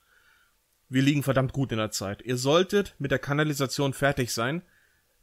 Wir liegen verdammt gut in der Zeit. Ihr solltet mit der Kanalisation fertig sein,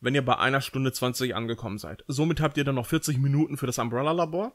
wenn ihr bei einer Stunde 20 angekommen seid. Somit habt ihr dann noch 40 Minuten für das Umbrella-Labor.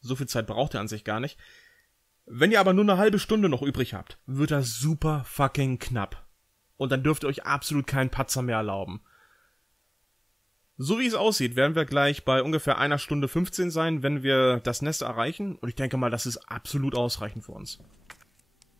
So viel Zeit braucht ihr an sich gar nicht. Wenn ihr aber nur eine halbe Stunde noch übrig habt, wird das super fucking knapp. Und dann dürft ihr euch absolut keinen Patzer mehr erlauben. So wie es aussieht, werden wir gleich bei ungefähr einer Stunde 15 sein, wenn wir das Nest erreichen. Und ich denke mal, das ist absolut ausreichend für uns.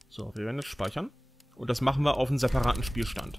So, wir werden jetzt speichern. Und das machen wir auf einem separaten Spielstand.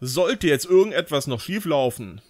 Sollte jetzt irgendetwas noch schief laufen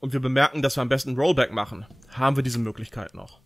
und wir bemerken, dass wir am besten Rollback machen, haben wir diese Möglichkeit noch.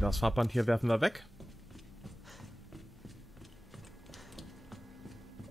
Das Farbband hier werfen wir weg.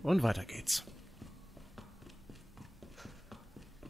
Und weiter geht's.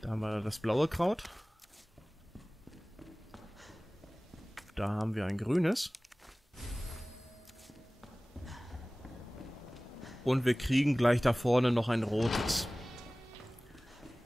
Da haben wir das blaue Kraut. Da haben wir ein grünes. Und wir kriegen gleich da vorne noch ein rotes.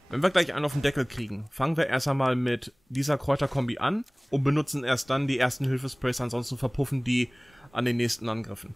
Wenn wir gleich einen auf den Deckel kriegen, fangen wir erst einmal mit dieser Kräuterkombi an und benutzen erst dann die ersten Hilfesprays, ansonsten verpuffen die an den nächsten Angriffen.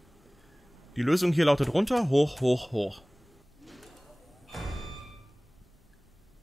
Die Lösung hier lautet runter, hoch, hoch, hoch.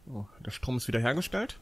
Oh, der Strom ist wieder hergestellt.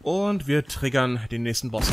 Und wir triggern den nächsten Boss.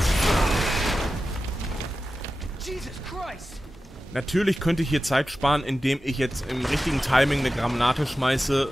Natürlich könnte ich hier Zeit sparen, indem ich jetzt im richtigen Timing eine Granate schmeiße,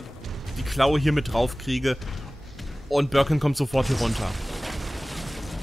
die Klaue hier mit drauf kriege und Birkin kommt sofort hier runter.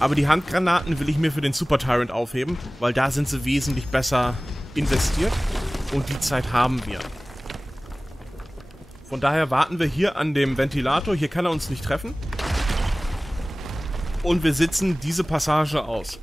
Aber die Handgranaten will ich mir für den Super Tyrant aufheben, weil da sind sie wesentlich besser investiert und die Zeit haben wir. Von daher warten wir hier an dem Ventilator. Hier kann er uns nicht treffen. Und wir sitzen diese Passage aus.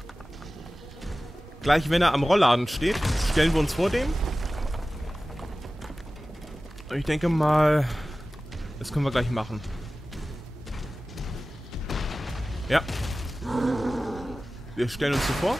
Gleich wenn er am Rollladen steht, stellen wir uns vor dem. Ich denke mal, das können wir gleich machen. Ja. Wir stellen uns so vor.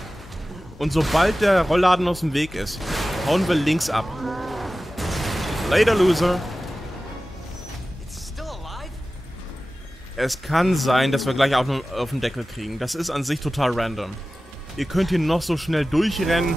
Und sobald der Rollladen aus dem Weg ist, hauen wir links ab. Later, Loser. Es kann sein, dass wir gleich auf, auf den Deckel kriegen. Das ist an sich total random. Ihr könnt hier noch so schnell durchrennen.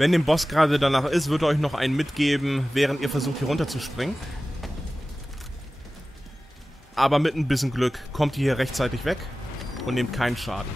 Wenn dem Boss gerade danach ist, wird er euch noch einen mitgeben, während ihr versucht hier runter zu springen. Aber mit ein bisschen Glück kommt ihr hier rechtzeitig weg und nehmt keinen Schaden.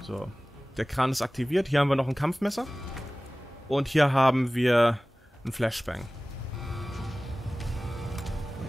So, der Kran ist aktiviert. Hier haben wir noch ein Kampfmesser. Und hier haben wir einen Flashbang.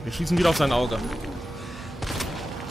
Wir schießen wieder auf sein Auge.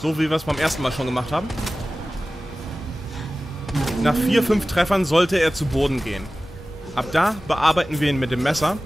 So wie wir es beim ersten Mal schon gemacht haben. Nach vier, fünf Treffern sollte er zu Boden gehen. Ab da bearbeiten wir ihn mit dem Messer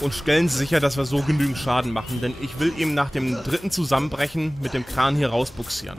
und stellen sicher, dass wir so genügend Schaden machen, denn ich will ihm nach dem dritten Zusammenbrechen mit dem Kran hier rausbuxieren.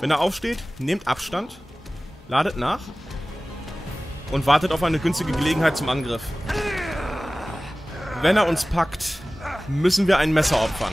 Wenn er aufsteht, nehmt Abstand, ladet nach und wartet auf eine günstige Gelegenheit zum Angriff. Wenn er uns packt, müssen wir ein Messer opfern.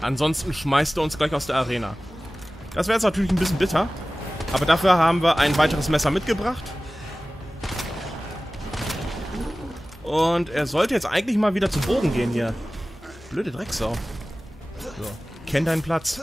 Ansonsten schmeißt er uns gleich aus der Arena. Das wäre jetzt natürlich ein bisschen bitter. Aber dafür haben wir ein weiteres Messer mitgebracht. Und er sollte jetzt eigentlich mal wieder zu Boden gehen hier. Blöde Drecksau. So, kenn deinen Platz.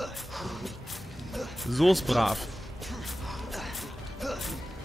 So ist brav.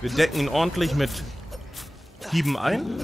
Wir decken ihn ordentlich mit Hieben ein.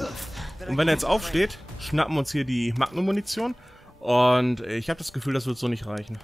Und wenn er jetzt aufsteht, schnappen wir uns hier die Magnum-Munition und ich habe das Gefühl, das wird so nicht reichen.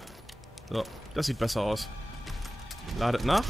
So, das sieht besser aus. Ladet nach.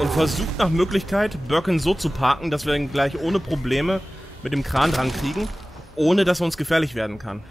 Und versucht nach Möglichkeit, Birkin so zu parken, dass wir ihn gleich ohne Probleme mit dem Kran dran kriegen, ohne dass er uns gefährlich werden kann.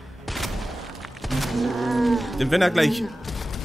Denn wenn er gleich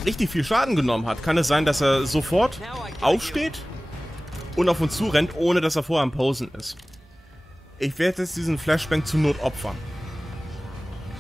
richtig viel Schaden genommen hat, kann es sein, dass er sofort aufsteht und auf uns zurennt, ohne dass er vorher am Posen ist. Ich werde jetzt diesen Flashbang zur Not opfern.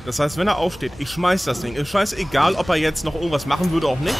Das heißt, wenn er aufsteht, ich schmeiß das Ding. Ist scheißegal, ob er jetzt noch irgendwas machen würde oder nicht.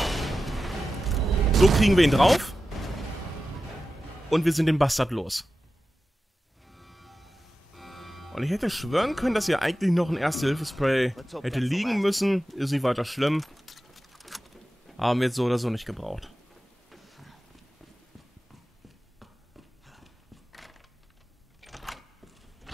So kriegen wir ihn drauf. Und wir sind den Bastard los. Und ich hätte schwören können, dass hier eigentlich noch ein Erste-Hilfe-Spray hätte liegen müssen. Ist nicht weiter schlimm. Haben wir jetzt so oder so nicht gebraucht.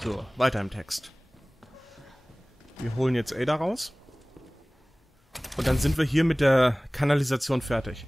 So, weiter im Text. Wir holen jetzt Ada raus. Und dann sind wir hier mit der Kanalisation fertig.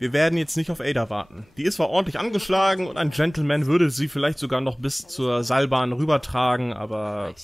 Wir werden jetzt nicht auf Ada warten. Die ist zwar ordentlich angeschlagen und ein Gentleman würde sie vielleicht sogar noch bis zur Seilbahn rübertragen, aber...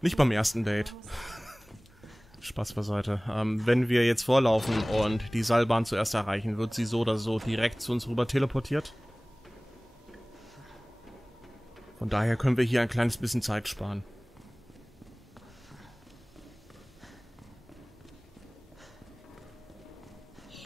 Nicht beim ersten Date. Spaß beiseite. Ähm, wenn wir jetzt vorlaufen und die Seilbahn zuerst erreichen, wird sie so oder so direkt zu uns rüber teleportiert. Von daher können wir hier ein kleines bisschen Zeit sparen.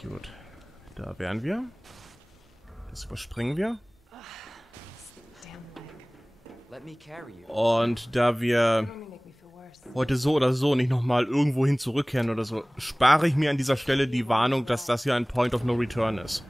Gut. Da wären wir. Das überspringen wir. Und da wir heute so oder so nicht nochmal irgendwo hin zurückkehren oder so, spare ich mir an dieser Stelle die Warnung, dass das hier ein Point of No Return ist.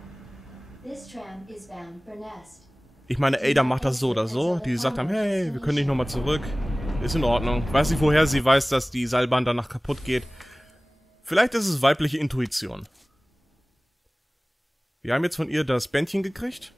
Ich meine, Ada macht das so oder so. Die sagt dann, hey, wir können nicht nochmal zurück. Ist in Ordnung. Weiß nicht, woher sie weiß, dass die Seilbahn danach kaputt geht. Vielleicht ist es weibliche Intuition. Wir haben jetzt von ihr das Bändchen gekriegt.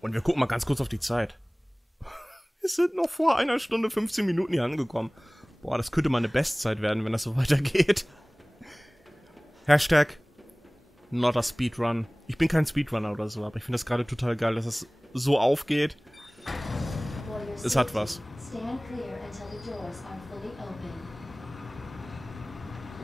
Und wir gucken mal ganz kurz auf die Zeit. Wir sind noch vor einer Stunde 15 Minuten hier angekommen. Boah, das könnte mal eine Bestzeit werden, wenn das so weitergeht. Hashtag not a speedrun. Ich bin kein Speedrunner oder so, aber ich finde das gerade total geil, dass es so aufgeht. Es hat was.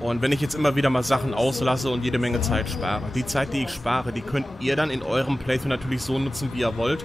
Und wenn ich jetzt immer wieder mal Sachen auslasse und jede Menge Zeit spare, die Zeit, die ich spare, die könnt ihr dann in eurem Playthrough natürlich so nutzen, wie ihr wollt.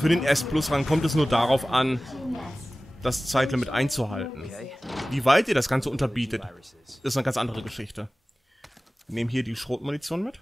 Für den S-Plus-Rang kommt es nur darauf an, das Zeitlimit einzuhalten. Wie weit ihr das Ganze unterbietet, ist eine ganz andere Geschichte. Wir nehmen hier die Schrotmunition mit.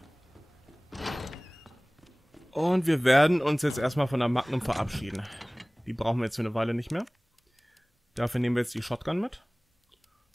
Und wir werden uns jetzt erstmal von der Magnum verabschieden. Die brauchen wir jetzt für eine Weile nicht mehr. Dafür nehmen wir jetzt die Shotgun mit.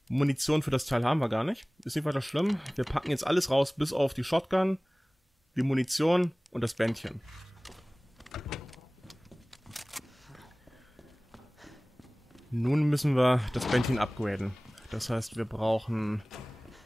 Munition für das Teil haben wir gar nicht. Ist nicht weiter schlimm. Wir packen jetzt alles raus, bis auf die Shotgun, die Munition und das Bändchen. Nun müssen wir das Bändchen upgraden. Das heißt, wir brauchen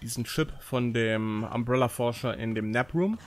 diesen Chip von dem Umbrella-Forscher in dem Nap-Room.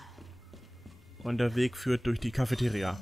Und der Weg führt durch die Cafeteria.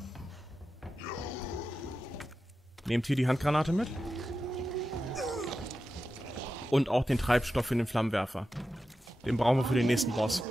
Nehmt hier die Handgranate mit. Und auch den Treibstoff für den Flammenwerfer. Den brauchen wir für den nächsten Boss.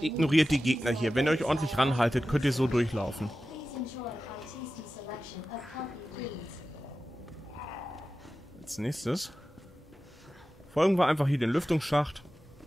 Ignoriert die Gegner hier. Wenn ihr euch ordentlich ranhaltet, könnt ihr so durchlaufen. Als nächstes folgen wir einfach hier den Lüftungsschacht,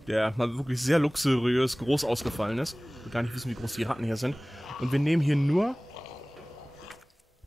der mal wirklich sehr luxuriös groß ausgefallen ist. Wir gar nicht wissen, wie groß die Ratten hier sind. Und wir nehmen hier nur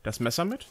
das Messer mit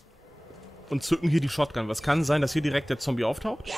und zücken hier die Shotgun. Was kann sein, dass hier direkt der Zombie auftaucht?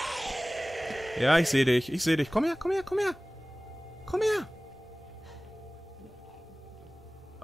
Ja, ich sehe dich. Ich sehe dich. Komm her, komm her, komm her. Komm her.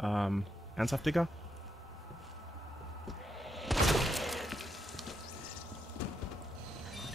Ähm, ernsthaft, Digga?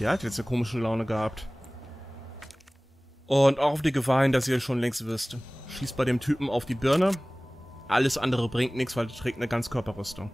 Der hat jetzt eine komische Laune gehabt. Und auch auf die Gefahr hin, dass ihr schon längst wisst. Schießt bei dem Typen auf die Birne. Alles andere bringt nichts, weil er trägt eine Ganzkörperrüstung.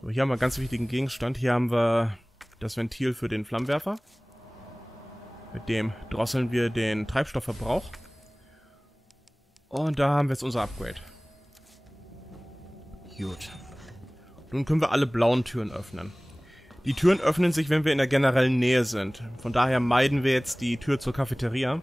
So, hier haben wir einen ganz wichtigen Gegenstand. Hier haben wir das Ventil für den Flammenwerfer. Mit dem drosseln wir den Treibstoffverbrauch. Und da haben wir jetzt unser Upgrade. Gut. Nun können wir alle blauen Türen öffnen. Die Türen öffnen sich, wenn wir in der generellen Nähe sind. Von daher meiden wir jetzt die Tür zur Cafeteria.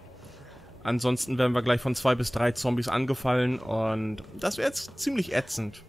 Ansonsten werden wir gleich von zwei bis drei Zombies angefallen und das wäre jetzt ziemlich ätzend.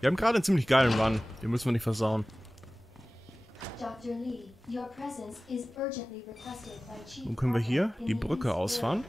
Wir haben gerade einen ziemlich geilen Run. Den müssen wir nicht versauen. Nun können wir hier die Brücke ausfahren.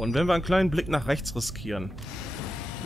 Und wenn wir einen kleinen Blick nach rechts riskieren,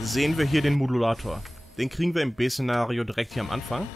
sehen wir hier den Modulator. Den kriegen wir im B-Szenario direkt hier am Anfang.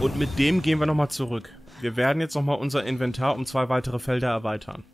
Und mit dem gehen wir nochmal zurück. Wir werden jetzt nochmal unser Inventar um zwei weitere Felder erweitern.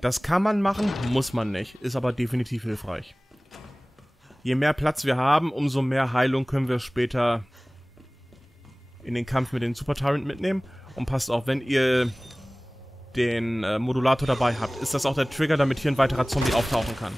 Das kann man machen, muss man nicht, ist aber definitiv hilfreich. Je mehr Platz wir haben, umso mehr Heilung können wir später in den Kampf mit den Super Tyrant mitnehmen. Und passt auf, wenn ihr den äh, Modulator dabei habt, ist das auch der Trigger, damit hier ein weiterer Zombie auftauchen kann.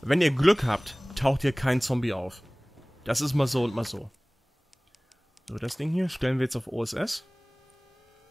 Wenn ihr Glück habt, taucht hier kein Zombie auf. Das ist mal so und mal so. So, das Ding hier stellen wir jetzt auf OSS.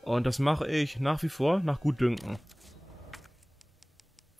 Und das mache ich nach wie vor nach Gutdünken.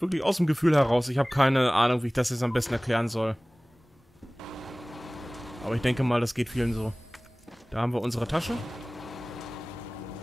Wirklich aus dem Gefühl heraus. Ich habe keine Ahnung, wie ich das jetzt am besten erklären soll. Aber ich denke mal, das geht vielen so. Da haben wir unsere Tasche.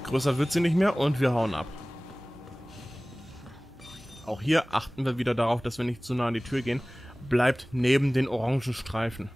Größer wird sie nicht mehr und wir hauen ab. Auch hier achten wir wieder darauf, dass wir nicht zu nah an die Tür gehen. Bleibt neben den orangen Streifen.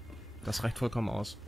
Das reicht vollkommen aus.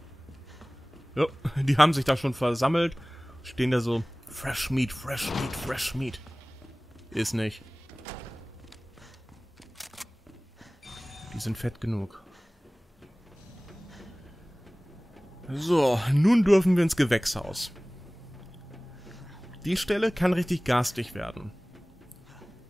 Ja, die haben sich da schon versammelt. Stehen da so, Fresh Meat, Fresh Meat, Fresh Meat. Ist nicht. Die sind fett genug. So, nun dürfen wir ins Gewächshaus. Die Stelle kann richtig garstig werden.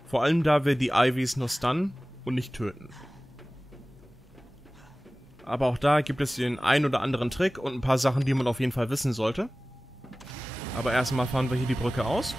Vor allem da wir die Ivys nur stunnen und nicht töten. Aber auch da gibt es den ein oder anderen Trick und ein paar Sachen, die man auf jeden Fall wissen sollte. Aber erstmal fahren wir hier die Brücke aus.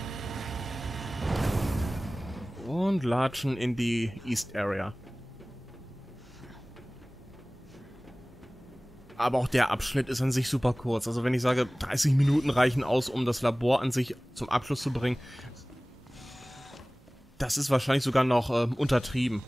Und latschen in die East Area. Aber auch der Abschnitt ist an sich super kurz. Also wenn ich sage, 30 Minuten reichen aus, um das Labor an sich zum Abschluss zu bringen, das ist wahrscheinlich sogar noch äh, untertrieben.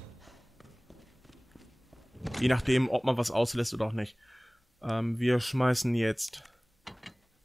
Je nachdem, ob man was auslässt oder auch nicht. Ähm, wir schmeißen jetzt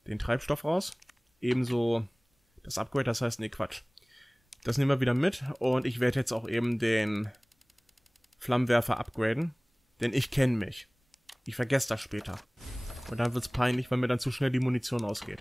den Treibstoff raus. Ebenso das Upgrade, das heißt, nee, Quatsch. Das nehmen wir wieder mit und ich werde jetzt auch eben den Flammenwerfer upgraden. Denn ich kenne mich. Ich vergesse das später. Und dann wird es peinlich, weil mir dann zu schnell die Munition ausgeht.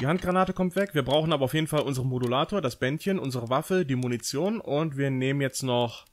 Die Handgranate kommt weg. Wir brauchen aber auf jeden Fall unseren Modulator, das Bändchen, unsere Waffe, die Munition und wir nehmen jetzt noch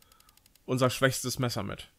unser schwächstes Messer mit.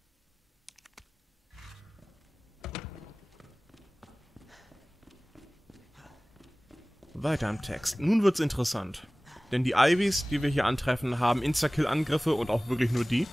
Weiter im Text. Nun wird's interessant. Denn die Ivys, die wir hier antreffen, haben Insta-Kill-Angriffe und auch wirklich nur die.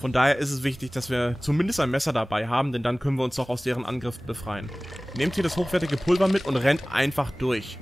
Von daher ist es wichtig, dass wir zumindest ein Messer dabei haben, denn dann können wir uns auch aus deren Angriff befreien. Nehmt hier das hochwertige Pulver mit und rennt einfach durch.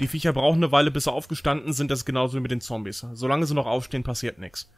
Die Viecher brauchen eine Weile, bis sie aufgestanden sind, das ist genauso wie mit den Zombies. Solange sie noch aufstehen, passiert nichts.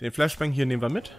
Den Flashbang hier nehmen wir mit.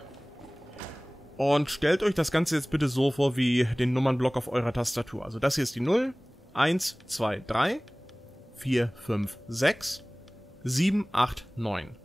Und stellt euch das Ganze jetzt bitte so vor wie den Nummernblock auf eurer Tastatur. Also das hier ist die 0, 1, 2, 3, 4, 5, 6, 7, 8, 9.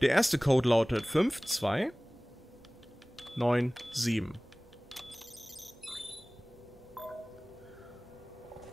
Der erste Code lautet 5297.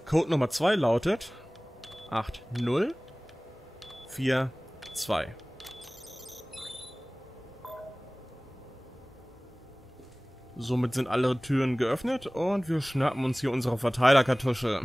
Code Nummer 2 lautet 8042. Somit sind alle Türen geöffnet und wir schnappen uns hier unsere Verteilerkartusche.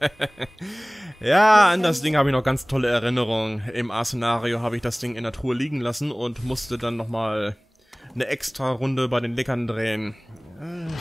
ja, an das Ding habe ich noch ganz tolle Erinnerungen. Im A-Szenario habe ich das Ding in der Truhe liegen lassen und musste dann nochmal eine extra Runde bei den Leckern drehen.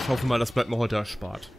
Ich hoffe mal, das bleibt mir heute erspart.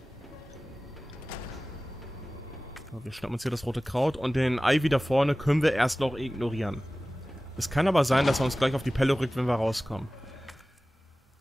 Wir schnappen uns hier das rote Kraut und den Ivy da vorne können wir erst noch ignorieren. Es kann aber sein, dass er uns gleich auf die Pelle rückt, wenn wir rauskommen.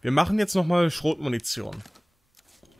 Wir machen jetzt nochmal Schrotmunition.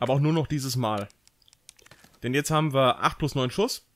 Aber auch nur noch dieses Mal. Denn jetzt haben wir 8 plus 9 Schuss.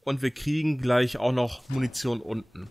Und wir kriegen gleich auch noch Munition unten.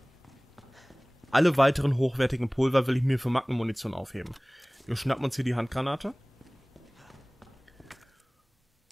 Alle weiteren hochwertigen Pulver will ich mir für Magnenmunition aufheben. Wir schnappen uns hier die Handgranate.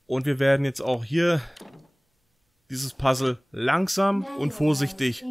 Und wir werden jetzt auch hier dieses Puzzle langsam und vorsichtig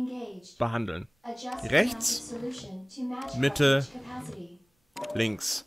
behandeln. Rechts, Mitte, links.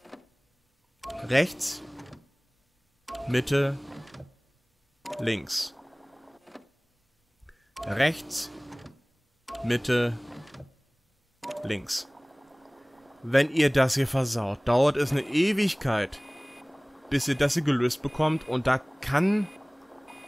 Rechts, Mitte, links. Rechts, Mitte, links. Wenn ihr das hier versaut, dauert es eine Ewigkeit, bis ihr das hier gelöst bekommt und da kann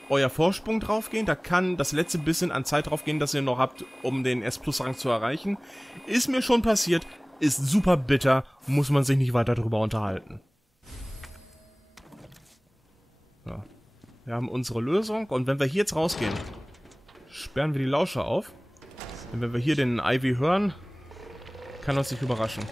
euer Vorsprung draufgehen, da kann das letzte bisschen an Zeit draufgehen, das ihr noch habt, um den S-Plus-Rang zu erreichen. Ist mir schon passiert, ist super bitter, muss man sich nicht weiter darüber unterhalten. Ja. Wir haben unsere Lösung und wenn wir hier jetzt rausgehen, sperren wir die Lauscher auf. Denn wenn wir hier den Ivy hören, kann uns nicht überraschen.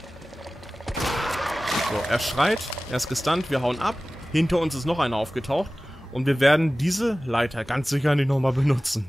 So, er schreit, er ist gestunt, wir hauen ab. Hinter uns ist noch einer aufgetaucht. Und wir werden diese Leiter ganz sicher nicht nochmal benutzen.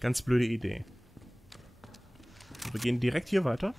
Ganz blöde Idee. Wir gehen direkt hier weiter.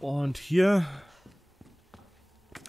Und hier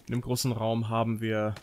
in dem großen Raum haben wir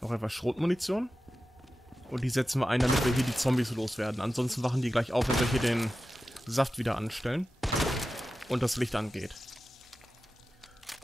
noch etwas Schrotmunition. Und die setzen wir ein, damit wir hier die Zombies loswerden. Ansonsten wachen die gleich auf, wenn wir hier den Saft wieder anstellen. Und das Licht angeht.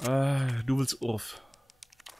Äh, du willst Urf.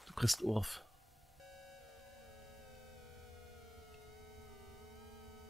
Du kriegst Urf.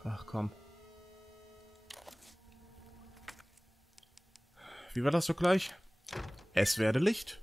Ach komm. Wie war das so gleich? Es werde Licht.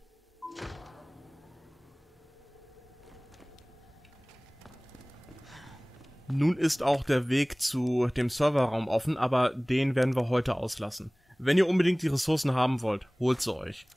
Nun ist auch der Weg zu dem Serverraum offen, aber den werden wir heute auslassen. Wenn ihr unbedingt die Ressourcen haben wollt, holt sie euch.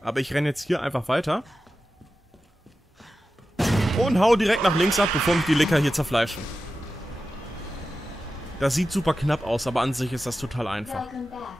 Aber ich renne jetzt hier einfach weiter. Und hau direkt nach links ab, bevor mich die Licker hier zerfleischen. Das sieht super knapp aus, aber an sich ist das total einfach.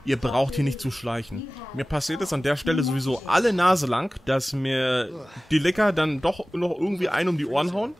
Ihr braucht hier nicht zu schleichen. Mir passiert es an der Stelle sowieso alle Nase lang, dass mir die Licker dann doch noch irgendwie ein um die Ohren hauen.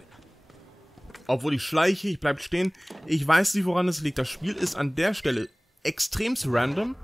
Obwohl ich schleiche, ich bleib stehen. Ich weiß nicht, woran es liegt. Das Spiel ist an der Stelle extremst random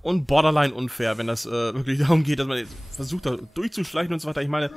und borderline unfair, wenn das äh, wirklich darum geht, dass man versucht, da durchzuschleichen und so weiter. Ich meine,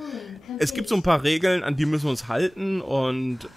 es gibt so ein paar Regeln, an die müssen wir uns halten und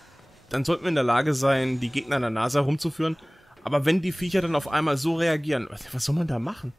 dann sollten wir in der Lage sein, die Gegner an der Nase herumzuführen. Aber wenn die Viecher dann auf einmal so reagieren, was soll man da machen?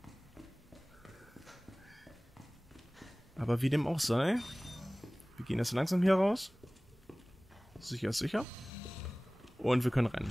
Aber wie dem auch sei, wir gehen jetzt langsam hier raus. Sicher ist sicher. Und wir können rennen.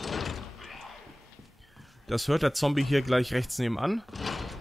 Das hört der Zombie hier gleich rechts nebenan.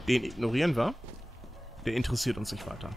Den ignorieren wir. Der interessiert uns nicht weiter.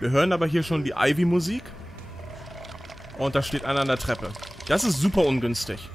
Wir hören aber hier schon die Ivy-Musik. Und da steht einer an der Treppe. Das ist super ungünstig.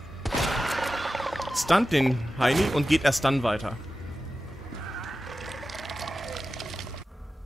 Stunt den Heini und geht erst dann weiter.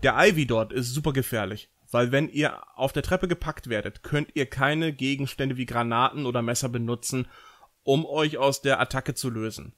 Der Ivy dort ist super gefährlich. Weil wenn ihr auf der Treppe gepackt werdet, könnt ihr keine Gegenstände wie Granaten oder Messer benutzen, um euch aus der Attacke zu lösen.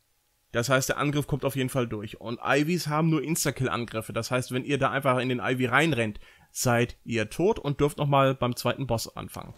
Das heißt, der Angriff kommt auf jeden Fall durch. Und Ivys haben nur Insta-Kill-Angriffe. Das heißt, wenn ihr da einfach in den Ivy reinrennt, seid ihr tot und dürft nochmal beim zweiten Boss anfangen.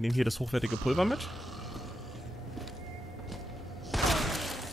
Wir nehmen hier das hochwertige Pulver mit.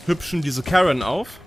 Hübschen diese Karen auf.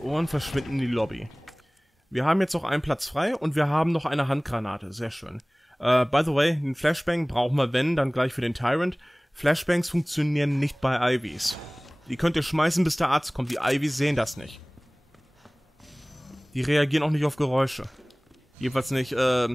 Und verschwinden in die Lobby. Wir haben jetzt noch einen Platz frei und wir haben noch eine Handgranate. Sehr schön. Uh, by the way, den Flashbang brauchen wir, wenn, dann gleich für den Tyrant. Flashbangs funktionieren nicht bei Ivys. Die könnt ihr schmeißen, bis der Arzt kommt. Die Ivys sehen das nicht. Die reagieren auch nicht auf Geräusche. Jedenfalls nicht, äh,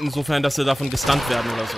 Insofern, dass sie davon gestunt werden oder so.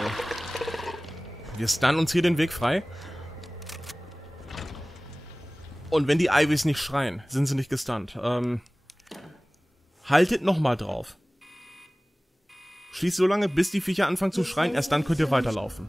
Wir stunnen uns hier den Weg frei. Und wenn die Ivys nicht schreien, sind sie nicht gestunt. Ähm, haltet nochmal drauf. Schließt so lange, bis die Viecher anfangen zu schreien, erst dann könnt ihr weiterlaufen.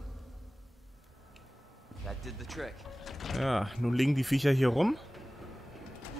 Ja, nun liegen die Viecher hier rum.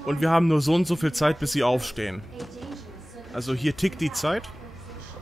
Und wir haben nur so und so viel Zeit, bis sie aufstehen. Also hier tickt die Zeit.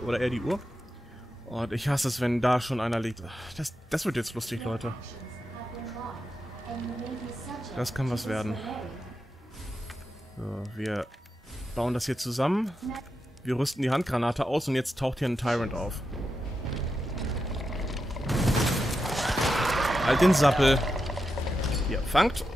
Oder eher die Uhr. Und ich hasse es, wenn da schon einer liegt. Das, das wird jetzt lustig, Leute. Das kann was werden. So, wir bauen das hier zusammen. Wir rüsten die Handgranate aus und jetzt taucht hier ein Tyrant auf. Halt den Sappel. Hier, fangt.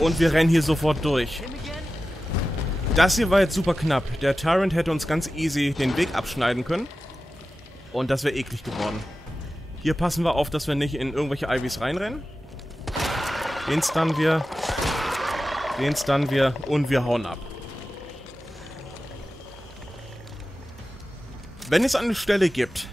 Und wir rennen hier sofort durch. Das hier war jetzt super knapp. Der Tyrant hätte uns ganz easy den Weg abschneiden können. Und das wäre eklig geworden. Hier passen wir auf, dass wir nicht in irgendwelche Ivys reinrennen. Den stunnen wir. Den stunnen wir. Und wir hauen ab. Wenn es eine Stelle gibt,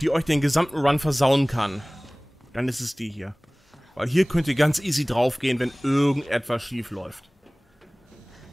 die euch den gesamten Run versauen kann, dann ist es die hier. Weil hier könnt ihr ganz easy draufgehen, wenn irgendetwas schief läuft.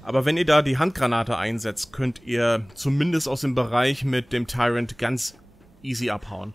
Aber wenn ihr da die Handgranate einsetzt, könnt ihr zumindest aus dem Bereich mit dem Tyrant ganz easy abhauen.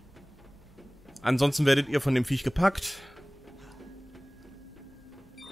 Ansonsten werdet ihr von dem Viech gepackt,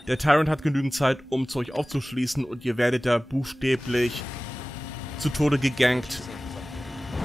der Tyrant hat genügend Zeit, um zu euch aufzuschließen und ihr werdet da buchstäblich zu Tode gegankt.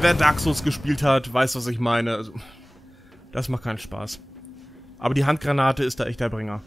Wer Dark Souls gespielt hat, weiß, was ich meine. Also, das macht keinen Spaß. Aber die Handgranate ist da echt der Bringer.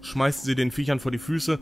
Schmeißt sie den Viechern vor die Füße.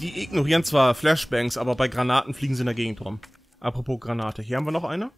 Die ignorieren zwar Flashbangs, aber bei Granaten fliegen sie in der Gegend rum. Apropos Granate. Hier haben wir noch eine.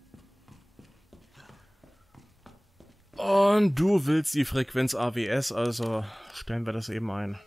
Und du willst die Frequenz AWS, also stellen wir das eben ein.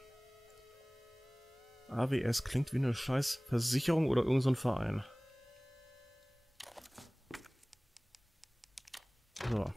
AWS klingt wie eine scheiß Versicherung oder irgendein so Verein. So.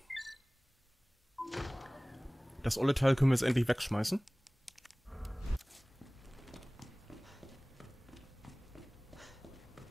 Das olle Teil können wir jetzt endlich wegschmeißen.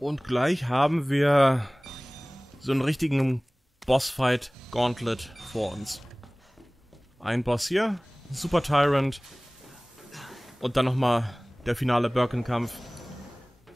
Und gleich haben wir so einen richtigen Bossfight Gauntlet vor uns. Ein Boss hier, Super Tyrant und dann nochmal der finale Birkenkampf,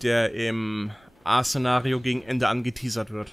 der im A-Szenario gegen Ende angeteasert wird.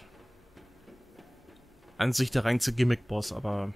An sich der reinste Gimmick-Boss, aber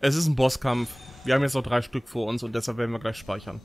es ist ein Bosskampf. Wir haben jetzt noch drei Stück vor uns und deshalb werden wir gleich speichern.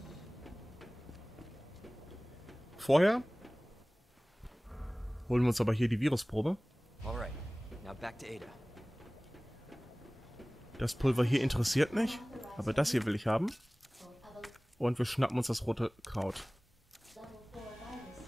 Vorher holen wir uns aber hier die Virusprobe. Das Pulver hier interessiert mich, aber das hier will ich haben. Und wir schnappen uns das rote Kraut.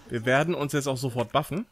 Wir werden uns jetzt auch sofort buffen.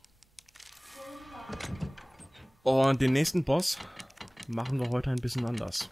Und den nächsten Boss machen wir heute ein bisschen anders.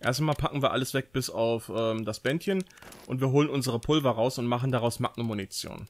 Erstmal packen wir alles weg bis auf ähm, das Bändchen und wir holen unsere Pulver raus und machen daraus Magnum-Munition.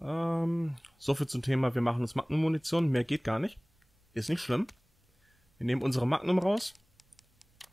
Ähm, so viel zum Thema, wir machen uns Magnum-Munition. Mehr geht gar nicht. Ist nicht schlimm. Wir nehmen unsere Magnum raus.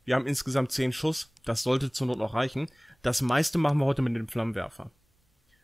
Wir haben insgesamt 10 Schuss. Das sollte zur Not noch reichen. Das meiste machen wir heute mit dem Flammenwerfer.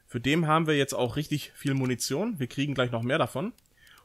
Für den haben wir jetzt auch richtig viel Munition. Wir kriegen gleich noch mehr davon.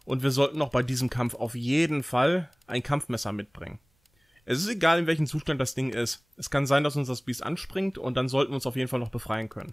Und wir sollten noch bei diesem Kampf auf jeden Fall ein Kampfmesser mitbringen. Es ist egal, in welchem Zustand das Ding ist. Es kann sein, dass uns das Biest anspringt und dann sollten wir uns auf jeden Fall noch befreien können.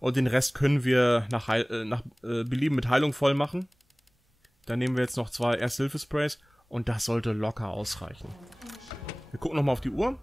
Und den Rest können wir nach, Heil äh, nach äh, Belieben mit Heilung voll machen. Dann nehmen wir jetzt noch zwei Ersthilfesprays und das sollte locker ausreichen. Wir gucken nochmal auf die Uhr.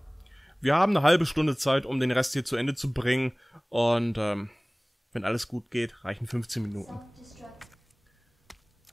Wir haben eine halbe Stunde Zeit, um den Rest hier zu Ende zu bringen. Und ähm, wenn alles gut geht, reichen 15 Minuten.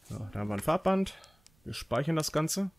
So, da haben wir ein Farbband. Wir speichern das Ganze.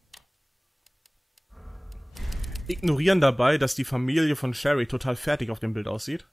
Ignorieren dabei, dass die Familie von Sherry total fertig auf dem Bild aussieht.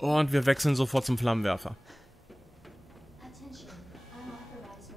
Und wir wechseln sofort zum Flammenwerfer.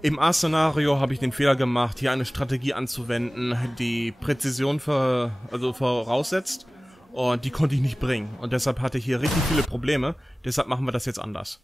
Im A-Szenario habe ich den Fehler gemacht, hier eine Strategie anzuwenden, die Präzision für, also voraussetzt. Und die konnte ich nicht bringen. Und deshalb hatte ich hier richtig viele Probleme. Deshalb machen wir das jetzt anders.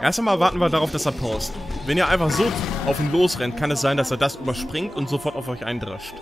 Erst einmal warten wir darauf, dass er post. Wenn ihr einfach so auf ihn losrennt, kann es sein, dass er das überspringt und sofort auf euch eindrischt.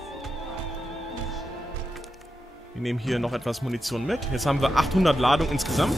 Wir nehmen hier noch etwas Munition mit. Jetzt haben wir 800 Ladungen insgesamt.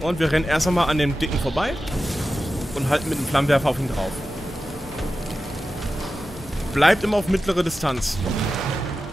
Und wir rennen erst einmal an dem Dicken vorbei und halten mit dem Flammenwerfer auf ihn drauf. Bleibt immer auf mittlere Distanz.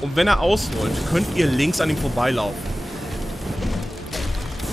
Und wenn er ausholt, könnt ihr links an ihm vorbeilaufen.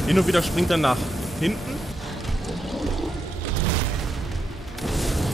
Hin und wieder springt er nach hinten.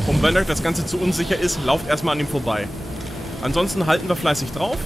Und wenn euch das Ganze zu unsicher ist, lauft erstmal an ihm vorbei. Ansonsten halten wir fleißig drauf.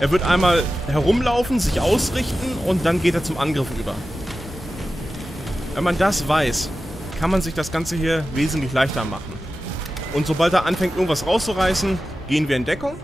Er wird einmal herumlaufen, sich ausrichten und dann geht er zum Angriff über. Wenn man das weiß, kann man sich das Ganze hier wesentlich leichter machen. Und sobald er anfängt, irgendwas rauszureißen, gehen wir in Deckung.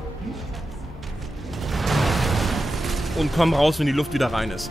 Und kommen raus, wenn die Luft wieder rein ist.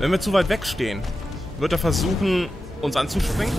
Wenn wir zu weit wegstehen, wird er versuchen, uns anzuspringen.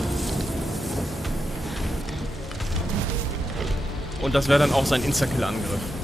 Und das wäre dann auch sein Insta-Kill-Angriff.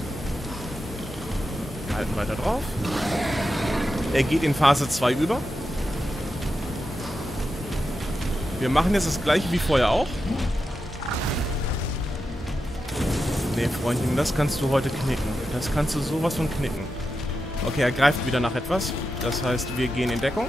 Wir halten weiter drauf. Er geht in Phase 2 über. Wir machen jetzt das gleiche wie vorher auch. Nee, Freundchen, das kannst du heute knicken. Das kannst du sowas von knicken. Okay, er greift wieder nach etwas. Das heißt, wir gehen in Deckung.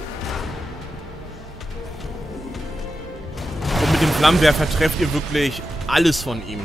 Und mit dem Flammenwerfer trefft ihr wirklich alles von ihm.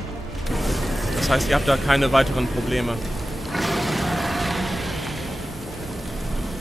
Das heißt, ihr habt da keine weiteren Probleme.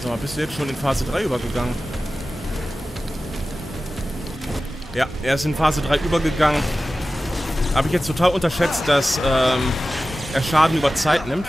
So, bist du jetzt schon in Phase 3 übergegangen? Ja, er ist in Phase 3 übergegangen. Habe ich jetzt total unterschätzt, dass ähm, er Schaden über Zeit nimmt.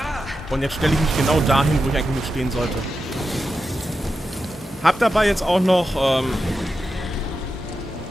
Und jetzt stelle ich mich genau dahin, wo ich eigentlich stehen sollte. Hab dabei jetzt auch noch ähm,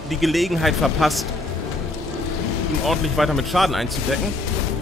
die Gelegenheit verpasst, ihn ordentlich weiter mit Schaden einzudecken.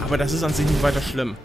Aber das ist an sich nicht weiter schlimm.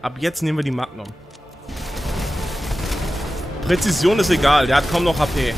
Ab jetzt nehmen wir die Magnum. Präzision ist egal, der hat kaum noch HP.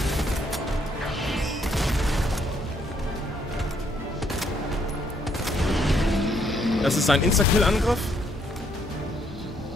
Das ist ein Insta-Kill-Angriff.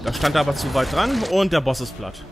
Da stand er aber zu weit dran und der Boss ist platt.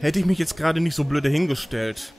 Hätte ich mich jetzt gerade nicht so blöde hingestellt,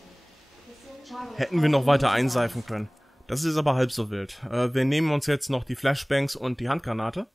hätten wir noch weiter einseifen können. Das ist aber halb so wild. Äh, wir nehmen uns jetzt noch die Flashbangs und die Handgranate.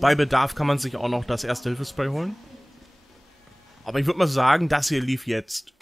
Bei Bedarf kann man sich auch noch das erste Hilfespray holen. Aber ich würde mal sagen, das hier lief jetzt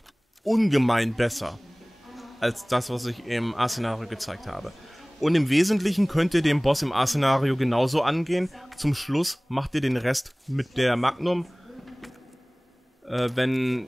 ungemein besser als das, was ich im A-Szenario gezeigt habe. Und im Wesentlichen könnt ihr den Boss im A-Szenario genauso angehen. Zum Schluss macht ihr den Rest mit der Magnum, äh, wenn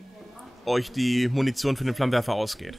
euch die Munition für den Flammenwerfer ausgeht.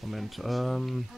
Moment, ähm,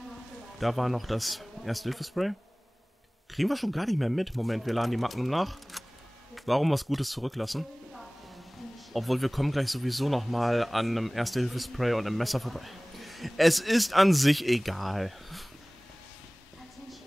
da war noch das erste Hilfespray. Kriegen wir schon gar nicht mehr mit. Moment, wir laden die Magnum nach. Warum was Gutes zurücklassen? Obwohl, wir kommen gleich sowieso nochmal an einem Erste-Hilfe-Spray und einem Messer vorbei. Es ist an sich egal.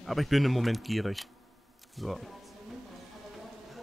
Aber ich bin im Moment gierig. So.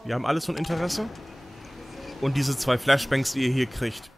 Wir haben alles von Interesse. Und diese zwei Flashbangs, die ihr hier kriegt,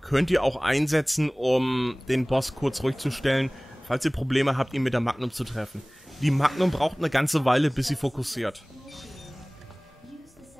könnt ihr auch einsetzen, um den Boss kurz ruhig zu stellen, falls ihr Probleme habt, ihn mit der Magnum zu treffen. Die Magnum braucht eine ganze Weile, bis sie fokussiert.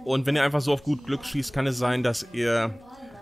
Und wenn ihr einfach so auf gut Glück schießt, kann es sein, dass ihr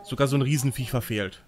sogar so ein Riesenviech verfehlt.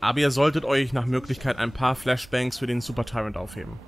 Aber ihr solltet euch nach Möglichkeit ein paar Flashbangs für den Super Tyrant aufheben.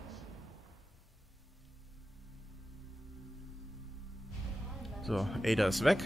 So, Ada ist weg.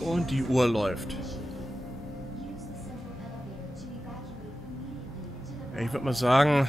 Und die Uhr läuft. Ich würde mal sagen,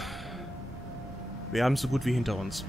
wir haben es so gut wie hinter uns.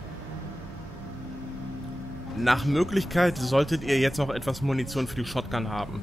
Nach Möglichkeit solltet ihr jetzt noch etwas Munition für die Shotgun haben.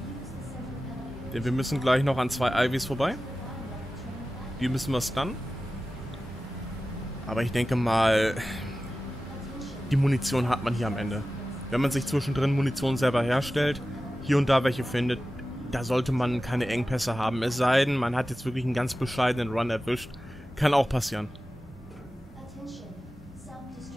Denn wir müssen gleich noch an zwei Ivys vorbei. Die müssen wir stunnen. Aber ich denke mal, die Munition hat man hier am Ende. Wenn man sich zwischendrin Munition selber herstellt, hier und da welche findet, da sollte man keine Engpässe haben. Es sei denn, man hat jetzt wirklich einen ganz bescheidenen Run erwischt. Kann auch passieren.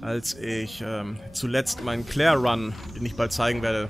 Als ich ähm, zuletzt meinen Claire-Run, den ich bald zeigen werde,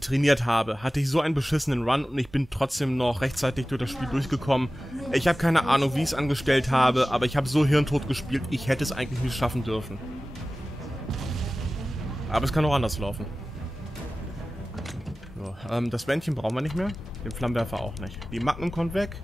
trainiert habe, hatte ich so einen beschissenen Run und ich bin trotzdem noch rechtzeitig durch das Spiel durchgekommen. Ich habe keine Ahnung, wie ich es angestellt habe, aber ich habe so hirntot gespielt, ich hätte es eigentlich nicht schaffen dürfen. Aber es kann auch anders laufen. So, ähm, das Bändchen brauchen wir nicht mehr. Den Flammenwerfer auch nicht. Die Magnum kommt weg.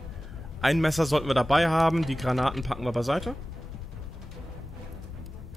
Ein Messer sollten wir dabei haben. Die Granaten packen wir beiseite.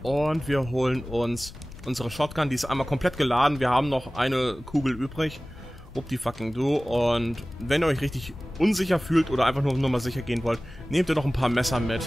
Und wir holen uns unsere Shotgun. Die ist einmal komplett geladen. Wir haben noch eine Kugel übrig. Up die fucking do. Und wenn ihr euch richtig unsicher fühlt oder einfach nur, nur mal sicher gehen wollt, nehmt ihr noch ein paar Messer mit.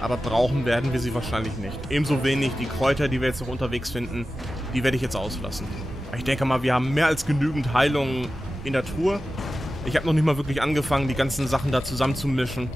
Aber brauchen werden wir sie wahrscheinlich nicht. Ebenso wenig die Kräuter, die wir jetzt noch unterwegs finden, die werde ich jetzt auslassen. Ich denke mal, wir haben mehr als genügend Heilung in der Truhe. Ich habe noch nicht mal wirklich angefangen, die ganzen Sachen da zusammenzumischen.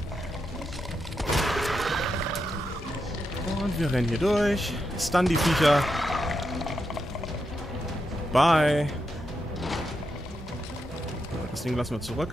Und wir rennen hier durch. Stun die Viecher. Bye. Das Ding lassen wir zurück.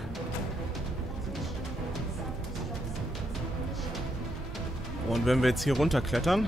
Und wenn wir jetzt hier runterklettern,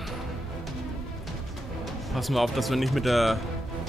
passen wir auf, dass wir nicht mit der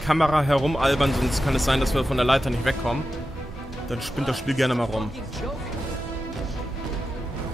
Kamera herumalbern, sonst kann es sein, dass wir von der Leiter nicht wegkommen. Dann spinnt das Spiel gerne mal rum.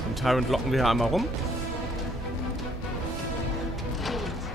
Den Tyrant locken wir hier einmal rum.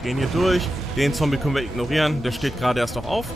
Gehen hier durch. Den Zombie können wir ignorieren. Der steht gerade erst noch auf.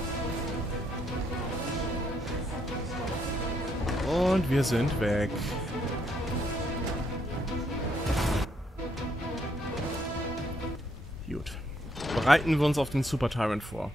Und wir sind weg. Gut. Bereiten wir uns auf den Super Tyrant vor.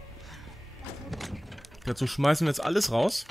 Dazu schmeißen wir jetzt alles raus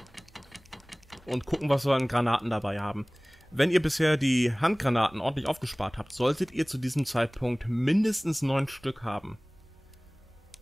und gucken, was wir an Granaten dabei haben. Wenn ihr bisher die Handgranaten ordentlich aufgespart habt, solltet ihr zu diesem Zeitpunkt mindestens neun Stück haben.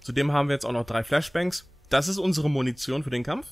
Zudem haben wir jetzt auch noch drei Flashbangs. Das ist unsere Munition für den Kampf.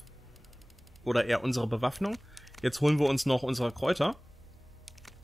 Oder eher unsere Bewaffnung. Jetzt holen wir uns noch unsere Kräuter.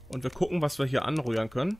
Und wir gucken, was wir hier anrühren können.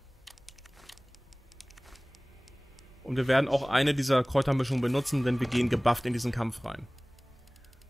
Und wir werden auch eine dieser Kräutermischungen benutzen, denn wir gehen gebufft in diesen Kampf rein.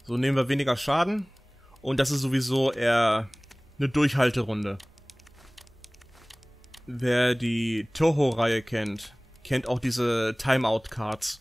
So nehmen wir weniger Schaden. Und das ist sowieso eher eine Durchhalterunde. Wer die Toho-Reihe kennt, kennt auch diese Timeout-Cards.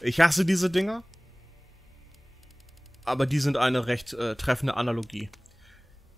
Ich hasse diese Dinger. Aber die sind eine recht äh, treffende Analogie.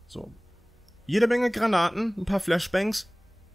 So. Jede Menge Granaten, ein paar Flashbangs,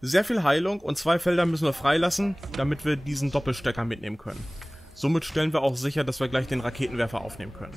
sehr viel Heilung und zwei Felder müssen wir freilassen, damit wir diesen Doppelstecker mitnehmen können. Somit stellen wir auch sicher, dass wir gleich den Raketenwerfer aufnehmen können.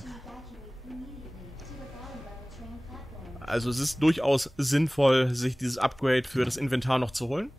Also es ist durchaus sinnvoll, sich dieses Upgrade für das Inventar noch zu holen.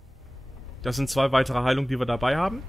Das sind zwei weitere Heilungen, die wir dabei haben.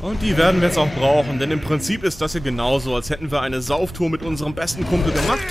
Und die werden wir jetzt auch brauchen, denn im Prinzip ist das hier genauso, als hätten wir eine Sauftour mit unserem besten Kumpel gemacht.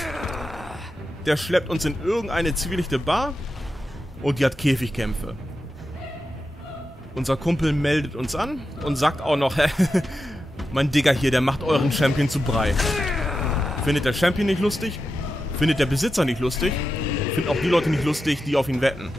Der schleppt uns in irgendeine zwielichte Bar und die hat Käfigkämpfe. Unser Kumpel meldet uns an und sagt auch noch, mein Digger hier, der macht euren Champion zu Brei. Findet der Champion nicht lustig? Findet der Besitzer nicht lustig? Finden auch die Leute nicht lustig, die auf ihn wetten.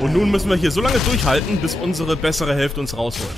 Und nun müssen wir hier so lange durchhalten, bis unsere bessere Hälfte uns rausholt.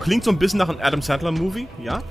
Klingt so ein bisschen nach einem Adam Sandler Movie, ja?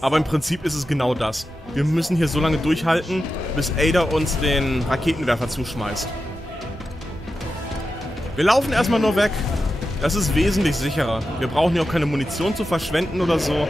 Aber im Prinzip ist es genau das. Wir müssen hier so lange durchhalten, bis Ada uns den Raketenwerfer zuschmeißt. Wir laufen erstmal nur weg. Das ist wesentlich sicherer. Wir brauchen hier auch keine Munition zu verschwenden oder so.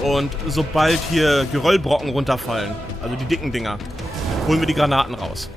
Und sobald hier Geröllbrocken runterfallen, also die dicken Dinger, holen wir die Granaten raus.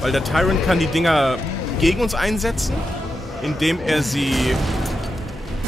Weil der Tyrant kann die Dinger gegen uns einsetzen, indem er sie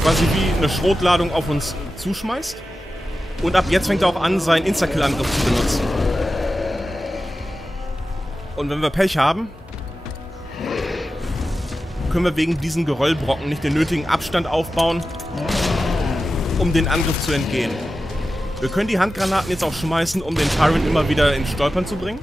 quasi wie eine Schrotladung auf uns zuschmeißt. Und ab jetzt fängt er auch an, seinen Insta-Kill-Angriff zu benutzen. Und wenn wir Pech haben, können wir wegen diesen Geröllbrocken nicht den nötigen Abstand aufbauen, um den Angriff zu entgehen. Wir können die Handgranaten jetzt auch schmeißen, um den Tyrant immer wieder ins Stolpern zu bringen.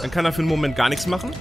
Dann kann er für einen Moment gar nichts machen.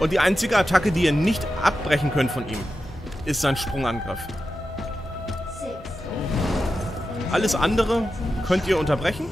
Und die einzige Attacke, die ihr nicht abbrechen könnt von ihm, ist sein Sprungangriff. Alles andere könnt ihr unterbrechen.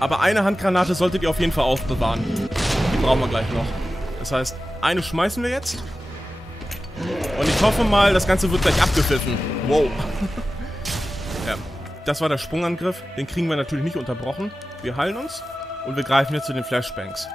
Aber eine Handgranate solltet ihr auf jeden Fall aufbewahren. Die brauchen wir gleich noch. Das heißt, eine schmeißen wir jetzt. Und ich hoffe mal, das Ganze wird gleich abgepfiffen. Wow. ja, das war der Sprungangriff. Den kriegen wir natürlich nicht unterbrochen. Wir heilen uns und wir greifen jetzt zu den Flashbangs.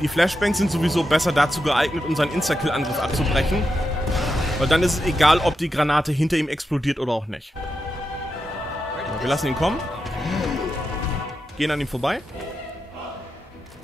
Die Flashbangs sind sowieso besser dazu geeignet, unseren Insta-Kill-Angriff abzubrechen. Weil dann ist es egal, ob die Granate hinter ihm explodiert oder auch nicht. wir lassen ihn kommen. Gehen an ihm vorbei.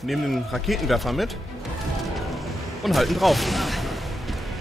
Nehmen den Raketenwerfer mit. Und halten drauf.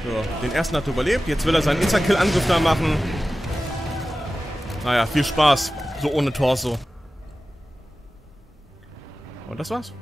So, den ersten hat er überlebt. Jetzt will er seinen Insta-Kill-Angriff da machen. Naja, viel Spaß. So ohne Torso. Und das war's.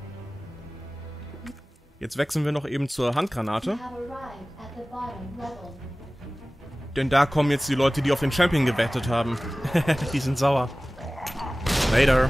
Jetzt wechseln wir noch eben zur Handgranate. Denn da kommen jetzt die Leute, die auf den Champion gewettet haben. die sind sauer. Later.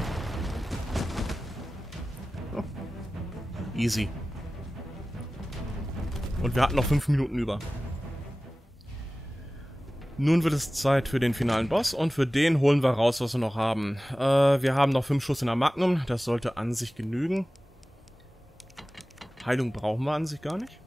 Easy. Und wir hatten noch 5 Minuten über. Nun wird es Zeit für den finalen Boss und für den holen wir raus, was wir noch haben. Äh, wir haben noch 5 Schuss in der Magnum, das sollte an sich genügen. Heilung brauchen wir an sich gar nicht.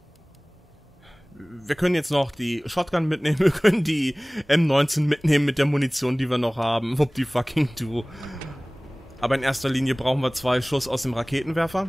Wir können jetzt noch die Shotgun mitnehmen, wir können die M19 mitnehmen mit der Munition, die wir noch haben. Wupp die fucking du. Aber in erster Linie brauchen wir zwei Schuss aus dem Raketenwerfer.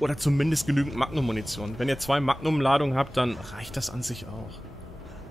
Oder zumindest genügend Magnum-Munition. Wenn ihr zwei Magnum-Ladungen habt, dann reicht das an sich auch.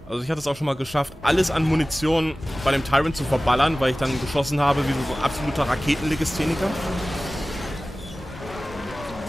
Also ich hatte es auch schon mal geschafft, alles an Munition bei dem Tyrant zu verballern, weil ich dann geschossen habe wie so ein absoluter Raketenlegistheniker.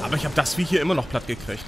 Aber ich habe das Vieh hier immer noch platt gekriegt.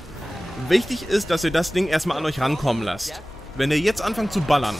Wichtig ist, dass ihr das Ding erstmal an euch rankommen lasst. Wenn ihr jetzt anfangt zu ballern,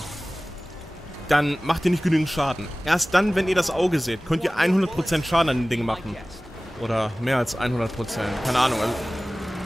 dann macht ihr nicht genügend Schaden. Erst dann, wenn ihr das Auge seht, könnt ihr 100% Schaden an dem Ding machen. Oder mehr als 100%. Keine Ahnung. Also,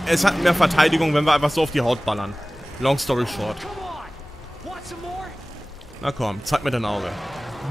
es hat mehr Verteidigung, wenn wir einfach so auf die Haut ballern. Long story short. Na komm, zeig mir dein Auge.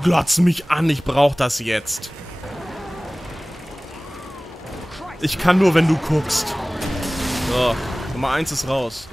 Glotz mich an, ich brauch das jetzt. Ich kann nur, wenn du guckst. So, Nummer 1 ist raus.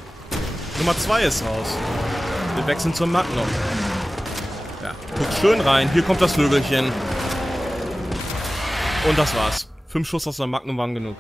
Nummer 2 ist raus. Wir wechseln zur Magnum. Ja, guck schön rein. Hier kommt das Vögelchen. Und das war's. Fünf Schuss aus der Magnum waren genug.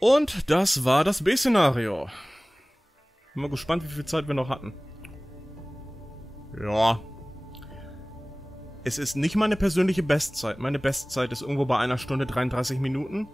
Und das war das B-Szenario. Bin mal gespannt, wie viel Zeit wir noch hatten. Ja, es ist nicht meine persönliche Bestzeit. Meine Bestzeit ist irgendwo bei einer Stunde 33 Minuten.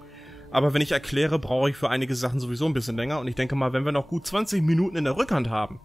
Aber wenn ich erkläre, brauche ich für einige Sachen sowieso ein bisschen länger. Und ich denke mal, wenn wir noch gut 20 Minuten in der Rückhand haben,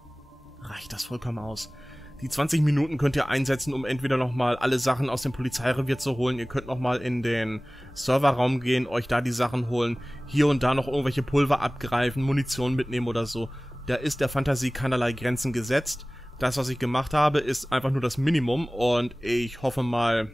reicht das vollkommen aus. Die 20 Minuten könnt ihr einsetzen, um entweder nochmal alle Sachen aus dem Polizeirevier zu holen. Ihr könnt nochmal in den Serverraum gehen, euch da die Sachen holen. Hier und da noch irgendwelche Pulver abgreifen, Munition mitnehmen oder so. Da ist der Fantasie keinerlei Grenzen gesetzt. Das, was ich gemacht habe, ist einfach nur das Minimum und ich hoffe mal,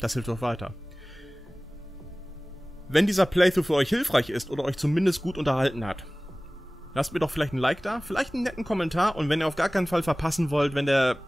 das hilft euch weiter. Wenn dieser Playthrough für euch hilfreich ist oder euch zumindest gut unterhalten hat, lasst mir doch vielleicht ein Like da, vielleicht einen netten Kommentar und wenn ihr auf gar keinen Fall verpassen wollt, wenn der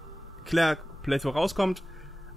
Claire Playthrough rauskommt,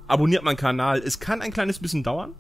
abonniert meinen Kanal. Es kann ein kleines bisschen dauern.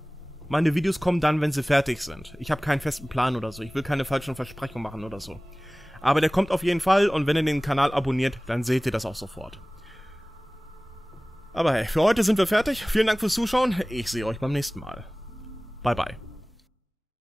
Meine Videos kommen dann, wenn sie fertig sind. Ich habe keinen festen Plan oder so. Ich will keine falschen Versprechungen machen oder so. Aber der kommt auf jeden Fall und wenn ihr den Kanal abonniert, dann seht ihr das auch sofort. Aber hey, für heute sind wir fertig. Vielen Dank fürs Zuschauen. Ich sehe euch beim nächsten Mal. Bye bye.